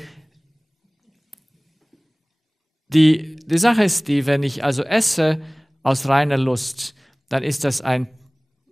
die, die Sache ist die, wenn ich also esse aus reiner Lust, dann ist das ein,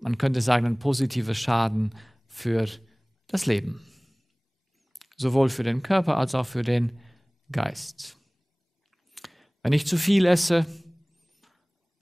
man könnte sagen, ein positiver Schaden für das Leben. Sowohl für den Körper als auch für den Geist. Wenn ich zu viel esse,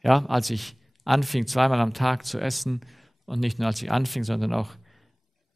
ja, als ich anfing, zweimal am Tag zu essen, und nicht nur als ich anfing, sondern auch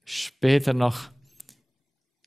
später noch,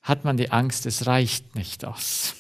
hat man die Angst, es reicht nicht aus.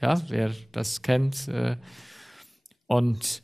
Ja, wer das kennt. Äh, und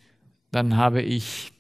dann habe ich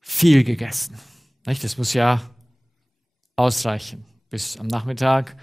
viel gegessen. Das muss ja ausreichen. Bis am Nachmittag,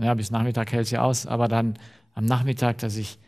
ja, bis Nachmittag hält es ja aus, aber dann am Nachmittag, dass ich,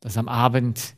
dass am Abend,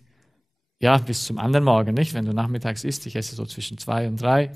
ja, bis zum anderen Morgen, nicht? Wenn du nachmittags isst, ich esse so zwischen zwei und drei,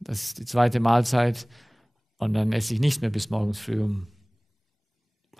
das ist die zweite Mahlzeit, und dann esse ich nicht mehr bis morgens früh um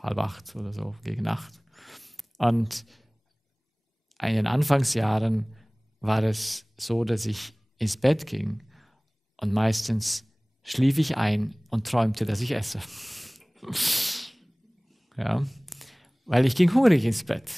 halb acht oder so, gegen acht. Und in den Anfangsjahren war es so, dass ich ins Bett ging und meistens schlief ich ein und träumte, dass ich esse. ja, weil ich ging hungrig ins Bett.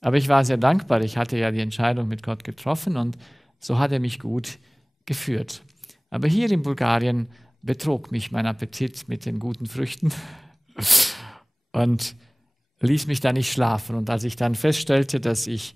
Aber ich war sehr dankbar. Ich hatte ja die Entscheidung mit Gott getroffen und so hat er mich gut geführt. Aber hier in Bulgarien betrog mich mein Appetit mit den guten Früchten und ließ mich da nicht schlafen. Und als ich dann feststellte, dass ich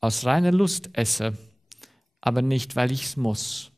aus reiner Lust esse, aber nicht, weil ich es muss,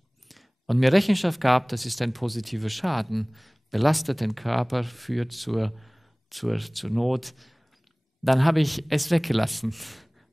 und mir Rechenschaft gab, das ist ein positiver Schaden, belastet den Körper, führt zur, zur, zur Not, dann habe ich es weggelassen.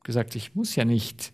Gesagt, ich muss ja nicht,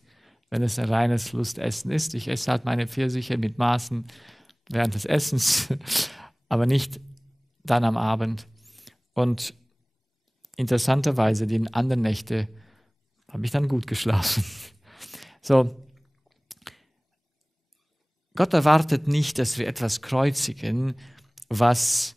wenn es ein reines Lustessen ist. Ich esse halt meine Pfirsiche mit Maßen während des Essens, aber nicht dann am Abend. Und interessanterweise, die anderen Nächte habe ich dann gut geschlafen. So, Gott erwartet nicht, dass wir etwas kreuzigen, was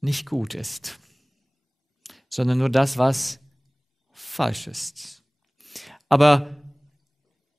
nicht gut ist, sondern nur das, was falsch ist. Aber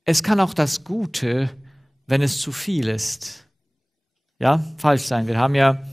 es kann auch das Gute, wenn es zu viel ist, ja, falsch sein. Wir haben ja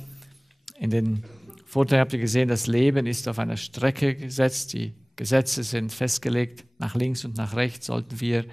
in den Vorträgen habt ihr gesehen, das Leben ist auf einer Strecke gesetzt, die Gesetze sind festgelegt, nach links und nach rechts sollten wir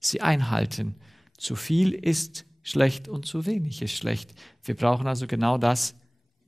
sie einhalten. Zu viel ist schlecht und zu wenig ist schlecht. Wir brauchen also genau das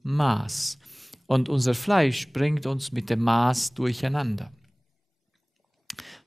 Maß. Und unser Fleisch bringt uns mit dem Maß durcheinander.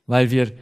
Weil wir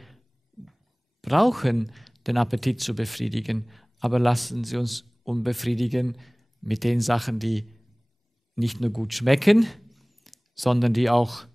brauchen den Appetit zu befriedigen, aber lassen Sie uns unbefriedigen mit den Sachen, die nicht nur gut schmecken, sondern die auch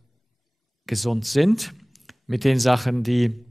gesund sind, mit den Sachen, die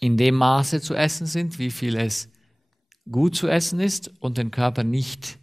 in dem Maße zu essen sind, wie viel es gut zu essen ist und den Körper nicht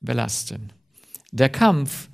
belasten. Der Kampf,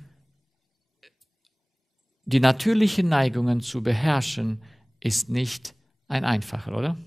die natürlichen Neigungen zu beherrschen, ist nicht ein einfacher, oder?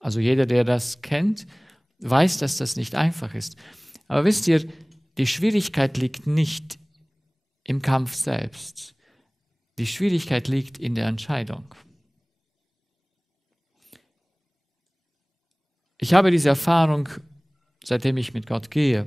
Also jeder, der das kennt, weiß, dass das nicht einfach ist. Aber wisst ihr, die Schwierigkeit liegt nicht im Kampf selbst. Die Schwierigkeit liegt in der Entscheidung. Ich habe diese Erfahrung, seitdem ich mit Gott gehe.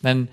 Wenn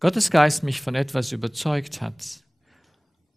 Gottes Geist mich von etwas überzeugt hat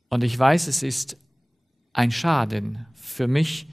und ich weiß, es ist ein Schaden für mich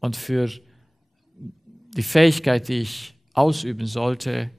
und für die Fähigkeit, die ich ausüben sollte,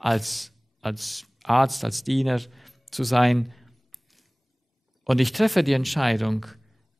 als, als Arzt, als Diener zu sein, und ich treffe die Entscheidung,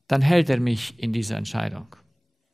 dann hält er mich in dieser Entscheidung,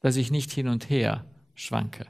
dass ich nicht hin und her schwanke.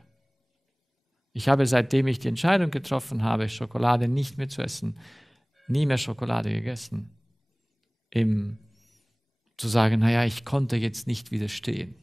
Ich habe, seitdem ich die Entscheidung getroffen habe, Schokolade nicht mehr zu essen, nie mehr Schokolade gegessen. Im, zu sagen, naja, ich konnte jetzt nicht widerstehen.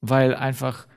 Weil einfach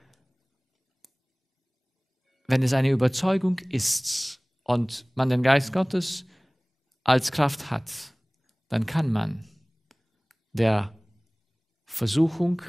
wenn es eine Überzeugung ist und man den Geist Gottes als Kraft hat, dann kann man der Versuchung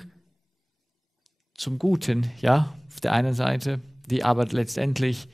zum Guten, ja, auf der einen Seite, die aber letztendlich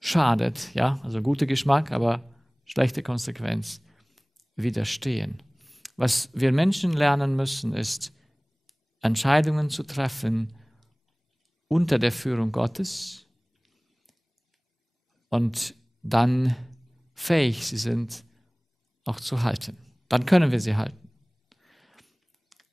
schadet, ja, also guter Geschmack, aber schlechte Konsequenz, widerstehen. Was wir Menschen lernen müssen, ist, Entscheidungen zu treffen, unter der Führung Gottes und dann fähig sie sind, auch zu halten. Dann können wir sie halten.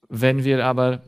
Wenn wir aber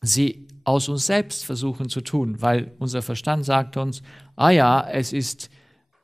sie aus uns selbst versuchen zu tun, weil unser Verstand sagt uns, ah ja, es ist,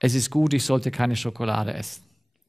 es ist gut, ich sollte keine Schokolade essen.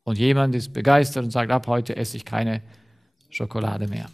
Und jemand ist begeistert und sagt, ab heute esse ich keine Schokolade mehr.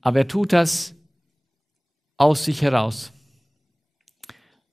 Aber er tut das aus sich heraus.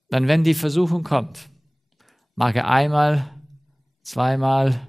Dann, wenn die Versuchung kommt, mag er einmal, zweimal,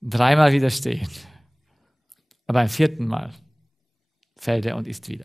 dreimal widerstehen. Aber beim vierten Mal fällt er und isst wieder.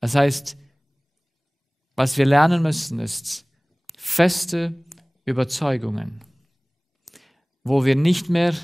Das heißt, was wir lernen müssen, ist feste Überzeugungen, wo wir nicht mehr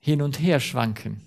hin und her schwanken,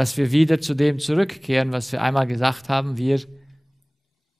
dass wir wieder zu dem zurückkehren, was wir einmal gesagt haben, wir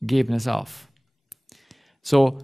geben es auf. So,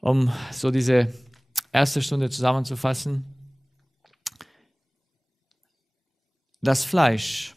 um so diese erste Stunde zusammenzufassen, das Fleisch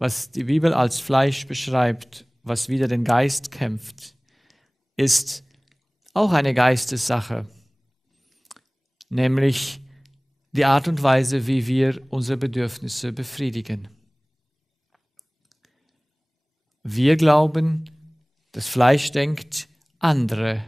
was die Bibel als Fleisch beschreibt, was wieder den Geist kämpft, ist auch eine Geistessache, nämlich die Art und Weise, wie wir unsere Bedürfnisse befriedigen. Wir glauben, das Fleisch denkt, andere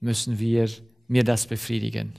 müssen wir mir das befriedigen.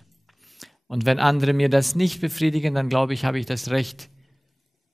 Und wenn andere mir das nicht befriedigen, dann glaube ich, habe ich das Recht,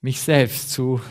mich selbst zu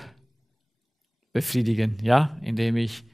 befriedigen, ja, indem ich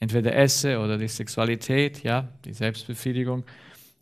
entweder esse oder die Sexualität, ja, die Selbstbefriedigung.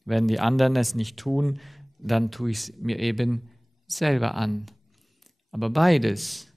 Wenn die anderen es nicht tun, dann tue ich es mir eben selber an. Aber beides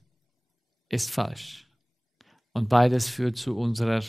ist falsch. Und beides führt zu unserer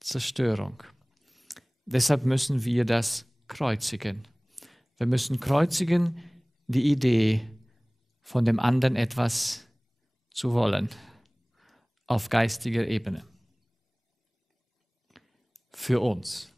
Zerstörung. Deshalb müssen wir das kreuzigen. Wir müssen kreuzigen die Idee, von dem anderen etwas zu wollen auf geistiger Ebene. Für uns.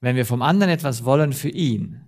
Wenn wir vom anderen etwas wollen für ihn,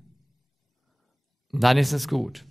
dann ist es gut.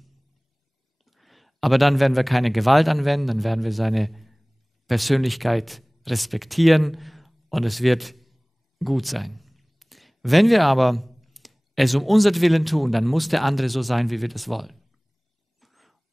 Aber dann werden wir keine Gewalt anwenden, dann werden wir seine Persönlichkeit respektieren und es wird gut sein. Wenn wir aber es um unseren Willen tun, dann muss der andere so sein, wie wir das wollen.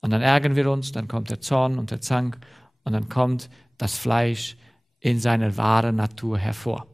Und dann ärgern wir uns, dann kommt der Zorn und der Zank und dann kommt das Fleisch in seiner wahren Natur hervor.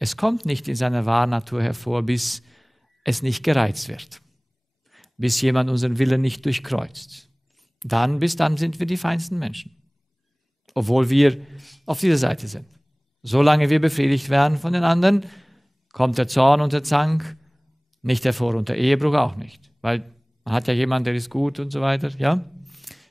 Es kommt nicht in seiner wahren Natur hervor, bis es nicht gereizt wird, bis jemand unseren Willen nicht durchkreuzt. Dann, bis dann sind wir die feinsten Menschen, obwohl wir auf dieser Seite sind. Solange wir befriedigt werden von den anderen, kommt der Zorn und der Zank nicht hervor und der Ehebruch auch nicht, weil man hat ja jemanden, der ist gut und so weiter, ja?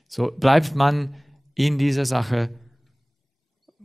So bleibt man in dieser Sache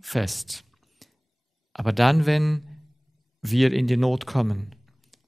fest. Aber dann, wenn wir in die Not kommen,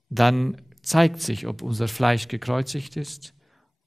dann zeigt sich, ob unser Fleisch gekreuzigt ist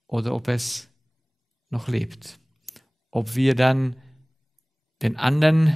oder ob es noch lebt. Ob wir dann den anderen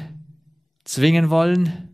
zwingen wollen,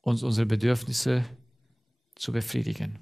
uns unsere Bedürfnisse zu befriedigen.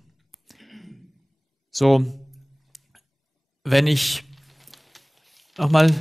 So, wenn ich nochmal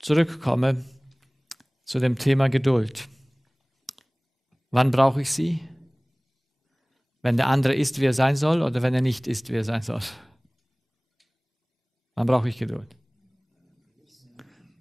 zurückkomme zu dem Thema Geduld. Wann brauche ich sie? Wenn der andere ist, wie er sein soll, oder wenn er nicht ist, wie er sein soll? Wann brauche ich Geduld?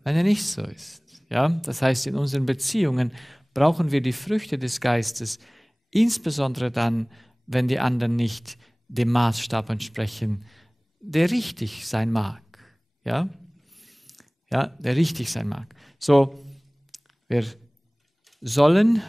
Wenn er nicht so ist. Ja? Das heißt, in unseren Beziehungen brauchen wir die Früchte des Geistes, insbesondere dann, wenn die anderen nicht dem Maßstab entsprechen, der richtig sein mag. Ja? Ja, der richtig sein mag. So, wir sollen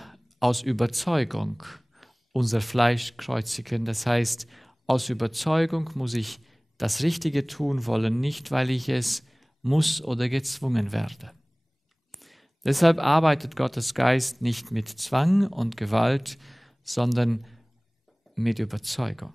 aus Überzeugung unser Fleisch kreuzigen. Das heißt, aus Überzeugung muss ich das Richtige tun wollen, nicht weil ich es muss oder gezwungen werde. Deshalb arbeitet Gottes Geist nicht mit Zwang und Gewalt, sondern mit Überzeugung.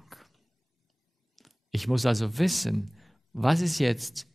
Ich muss also wissen, was ist jetzt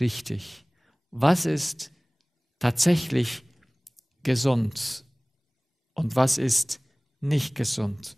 richtig? Was ist tatsächlich gesund? Und was ist nicht gesund?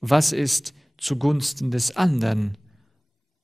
Was ist zugunsten des anderen?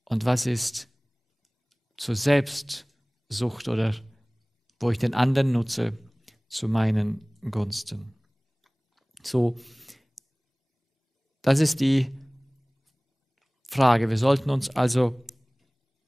Und was ist zur Selbstsucht oder wo ich den anderen nutze, zu meinen Gunsten. So, das ist die Frage. Wir sollten uns also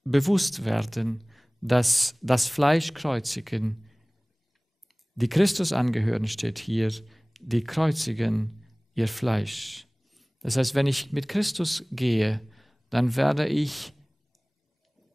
bewusst werden, dass das Fleisch kreuzigen, die Christus angehören, steht hier, die kreuzigen ihr Fleisch. Das heißt, wenn ich mit Christus gehe, dann werde ich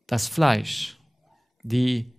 das Fleisch, die,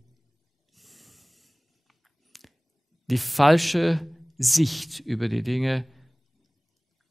die falsche Sicht über die Dinge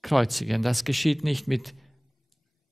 kreuzigen. Das geschieht nicht mit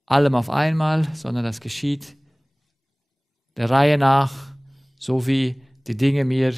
allem auf einmal, sondern das geschieht der Reihe nach, so wie die Dinge mir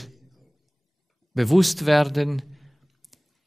bewusst werden.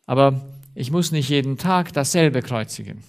Aber ich muss nicht jeden Tag dasselbe kreuzigen.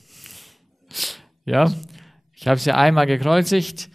Ja, ich habe sie einmal gekreuzigt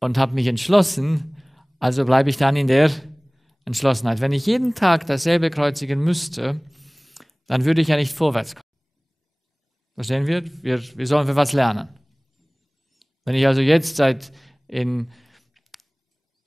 und habe mich entschlossen, also bleibe ich dann in der Entschlossenheit. Wenn ich jeden Tag dasselbe kreuzigen müsste, dann würde ich ja nicht vorwärts kommen. Verstehen wir? Wir, wir sollen für was lernen. Wenn ich also jetzt seit in,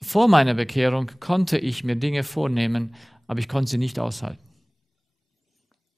vor meiner Bekehrung konnte ich mir Dinge vornehmen, aber ich konnte sie nicht aushalten.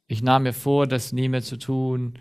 Ich nahm mir vor, das nie mehr zu tun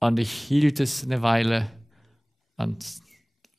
und ich hielt es eine Weile und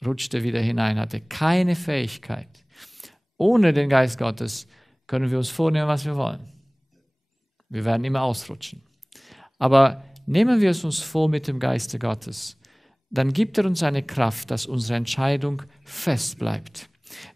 rutschte wieder hinein, hatte keine Fähigkeit. Ohne den Geist Gottes können wir uns vornehmen, was wir wollen. Wir werden immer ausrutschen. Aber nehmen wir es uns vor mit dem Geiste Gottes, dann gibt er uns eine Kraft, dass unsere Entscheidung fest bleibt.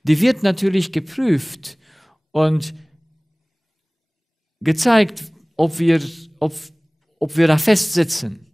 Die wird natürlich geprüft und gezeigt, ob wir, ob, ob wir da festsitzen.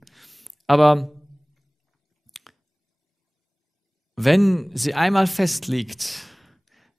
Aber wenn sie einmal fest liegt,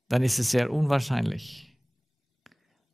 dann ist es sehr unwahrscheinlich,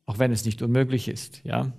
auch wenn es nicht unmöglich ist, ja,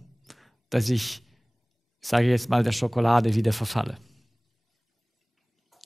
dass ich sage jetzt mal, der Schokolade wieder verfalle.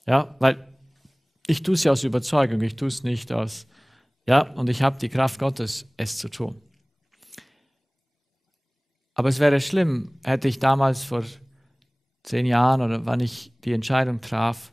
Ja, weil ich tue es ja aus Überzeugung, ich tue es nicht aus, ja, und ich habe die Kraft Gottes, es zu tun. Aber es wäre schlimm, hätte ich damals vor zehn Jahren oder wann ich die Entscheidung traf,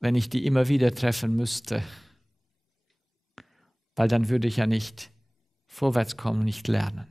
wenn ich die immer wieder treffen müsste, weil dann würde ich ja nicht vorwärts kommen, nicht lernen.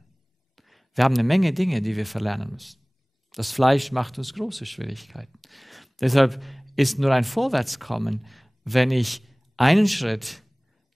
Wir haben eine Menge Dinge, die wir verlernen müssen. Das Fleisch macht uns große Schwierigkeiten. Deshalb ist nur ein Vorwärtskommen, wenn ich einen Schritt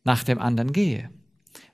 nach dem anderen gehe.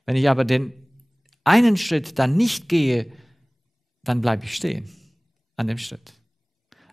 Wenn ich aber den einen Schritt dann nicht gehe, dann bleibe ich stehen an dem Schritt.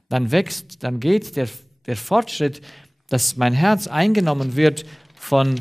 Dann wächst, dann geht der, der Fortschritt, dass mein Herz eingenommen wird von,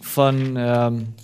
von ähm,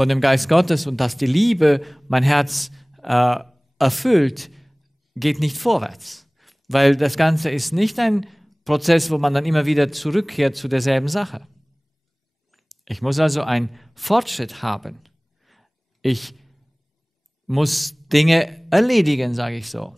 von dem Geist Gottes und dass die Liebe mein Herz äh, erfüllt, geht nicht vorwärts. Weil das Ganze ist nicht ein Prozess, wo man dann immer wieder zurückkehrt zu derselben Sache. Ich muss also einen Fortschritt haben. Ich muss Dinge erledigen, sage ich so.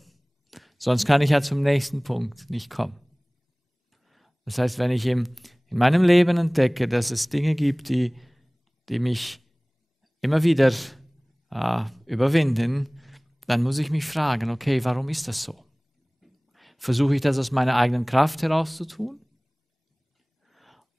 Sonst kann ich ja zum nächsten Punkt nicht kommen. Das heißt, wenn ich in meinem Leben entdecke, dass es Dinge gibt, die, die mich immer wieder äh, überwinden, dann muss ich mich fragen, okay, warum ist das so? Versuche ich das aus meiner eigenen Kraft heraus zu tun?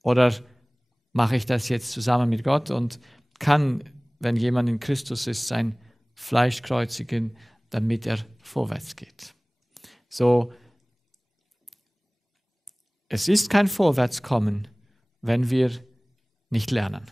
Oder mache ich das jetzt zusammen mit Gott und kann, wenn jemand in Christus ist, sein Fleisch kreuzigen, damit er vorwärts geht? So, es ist kein Vorwärtskommen, wenn wir nicht lernen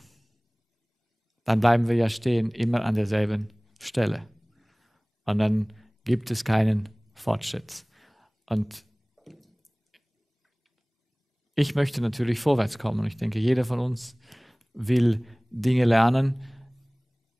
dann bleiben wir ja stehen, immer an derselben Stelle. Und dann gibt es keinen Fortschritt. Und ich möchte natürlich vorwärts kommen. Ich denke, jeder von uns will Dinge lernen.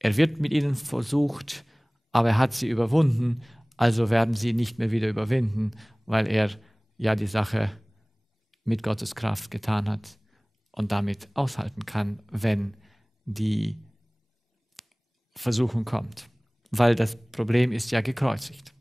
Er wird mit ihnen versucht, aber er hat sie überwunden. Also werden sie nicht mehr wieder überwinden, weil er ja die Sache mit Gottes Kraft getan hat und damit aushalten kann, wenn die Versuchung kommt, weil das Problem ist ja gekreuzigt.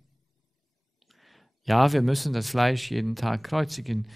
Ja, wir müssen das Fleisch jeden Tag kreuzigen,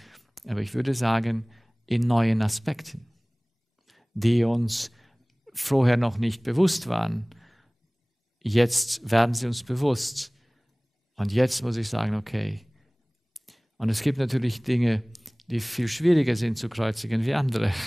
aber ich würde sagen, in neuen Aspekten, die uns vorher noch nicht bewusst waren. Jetzt werden sie uns bewusst. Und jetzt muss ich sagen, okay. Und es gibt natürlich Dinge, die viel schwieriger sind zu kreuzigen wie andere.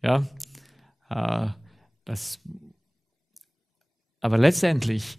Ja, äh, Das, aber letztendlich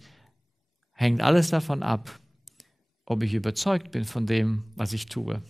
hängt alles davon ab, ob ich überzeugt bin von dem, was ich tue,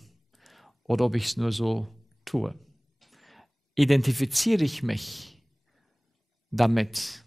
oder ob ich es nur so tue. Identifiziere ich mich damit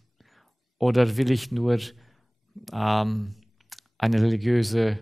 oder will ich nur ähm, eine religiöse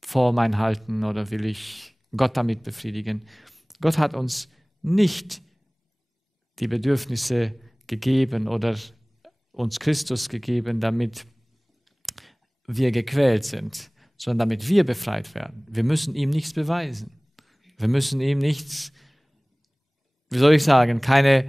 Form einhalten oder will ich Gott damit befriedigen? Gott hat uns nicht die Bedürfnisse gegeben oder uns Christus gegeben, damit wir gequält sind, sondern damit wir befreit werden. Wir müssen ihm nichts beweisen. Wir müssen ihm nichts, wie soll ich sagen, keine,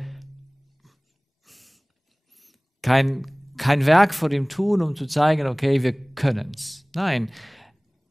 kein, kein Werk vor ihm tun, um zu zeigen, okay, wir können es. Nein,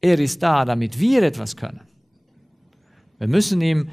er ist da, damit wir etwas können. Wir müssen ihm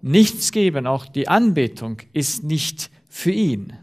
nichts geben, auch die Anbetung ist nicht für ihn,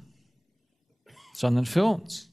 sondern für uns.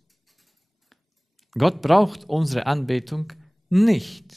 Gott braucht unsere Anbetung nicht.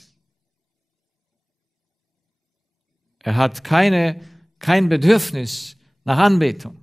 Er hat keine, kein Bedürfnis nach Anbetung.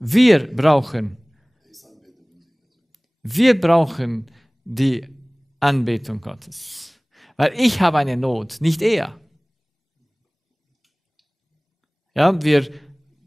Wir brauchen, wir brauchen die Anbetung Gottes. Weil ich habe eine Not, nicht er. Ja, wir,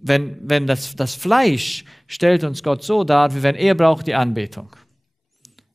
wenn, wenn das, das Fleisch stellt uns Gott so dar, wie wenn er braucht die Anbetung.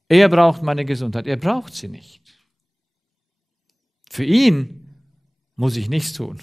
Er braucht meine Gesundheit. Er braucht sie nicht. Für ihn muss ich nichts tun.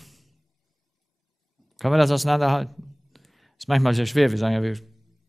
Können wir das auseinanderhalten? Ist manchmal sehr schwer. Wir sagen ja, wir,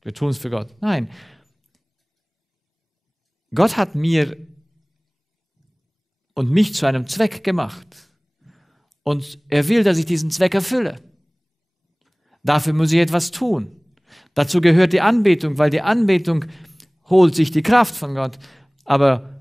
wir tun es für Gott. Nein. Gott hat mir und mich zu einem Zweck gemacht. Und er will, dass ich diesen Zweck erfülle. Dafür muss ich etwas tun. Dazu gehört die Anbetung, weil die Anbetung holt sich die Kraft von Gott. Aber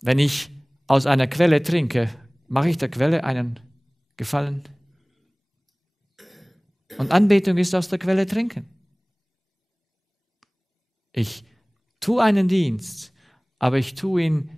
wenn ich aus einer Quelle trinke, mache ich der Quelle einen Gefallen? Und Anbetung ist aus der Quelle trinken. Ich tue einen Dienst, aber ich tue ihn,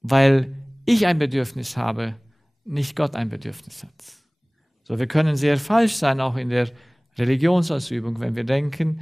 weil ich ein Bedürfnis habe, nicht Gott ein Bedürfnis hat. So, wir können sehr falsch sein, auch in der Religionsausübung, wenn wir denken,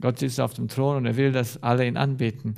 Gott ist auf dem Thron und er will, dass alle ihn anbeten.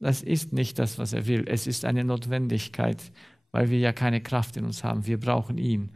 Das ist nicht das, was er will. Es ist eine Notwendigkeit, weil wir ja keine Kraft in uns haben. Wir brauchen ihn.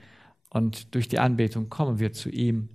Und durch die Anbetung kommen wir zu ihm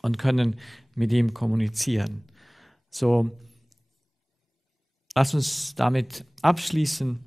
und können mit ihm kommunizieren. So, lass uns damit abschließen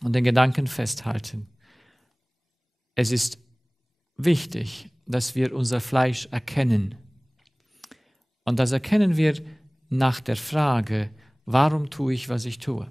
und den Gedanken festhalten. Es ist wichtig, dass wir unser Fleisch erkennen. Und das erkennen wir nach der Frage, warum tue ich, was ich tue?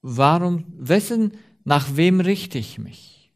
Warum, wessen, nach wem richte ich mich?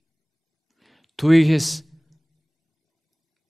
Tue ich es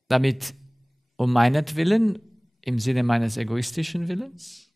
damit um meinetwillen, im Sinne meines egoistischen Willens?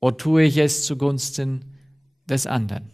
Oder tue ich es zugunsten des anderen?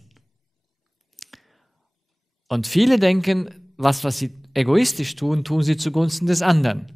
Und viele denken, was, was sie egoistisch tun, tun sie zugunsten des anderen.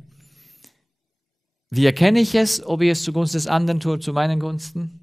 Wie erkenne ich es, ob ich es zugunsten des anderen tue, zu meinen Gunsten?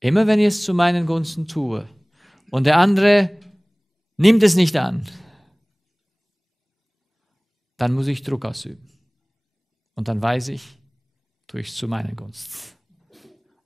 Immer wenn ich es zu meinen Gunsten tue und der andere nimmt es nicht an, dann muss ich Druck ausüben. Und dann weiß ich, tue ich es zu meinen Gunsten.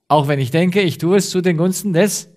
Auch wenn ich denke, ich tue es zu den Gunsten des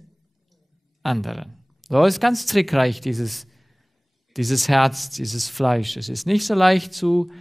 anderen. So ist ganz trickreich, dieses, dieses Herz, dieses Fleisch. Es ist nicht so leicht zu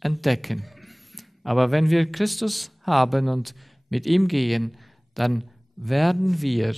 entdecken. Aber wenn wir Christus haben und mit ihm gehen, dann werden wir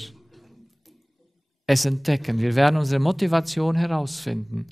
es entdecken. Wir werden unsere Motivation herausfinden.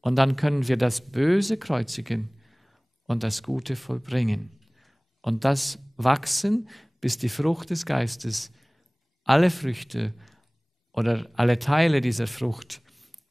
Und dann können wir das Böse kreuzigen und das Gute vollbringen. Und das wachsen, bis die Frucht des Geistes alle Früchte oder alle Teile dieser Frucht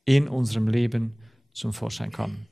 in unserem Leben zum Vorschein kommen.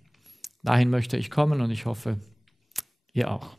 Dahin möchte ich kommen und ich hoffe, ihr auch.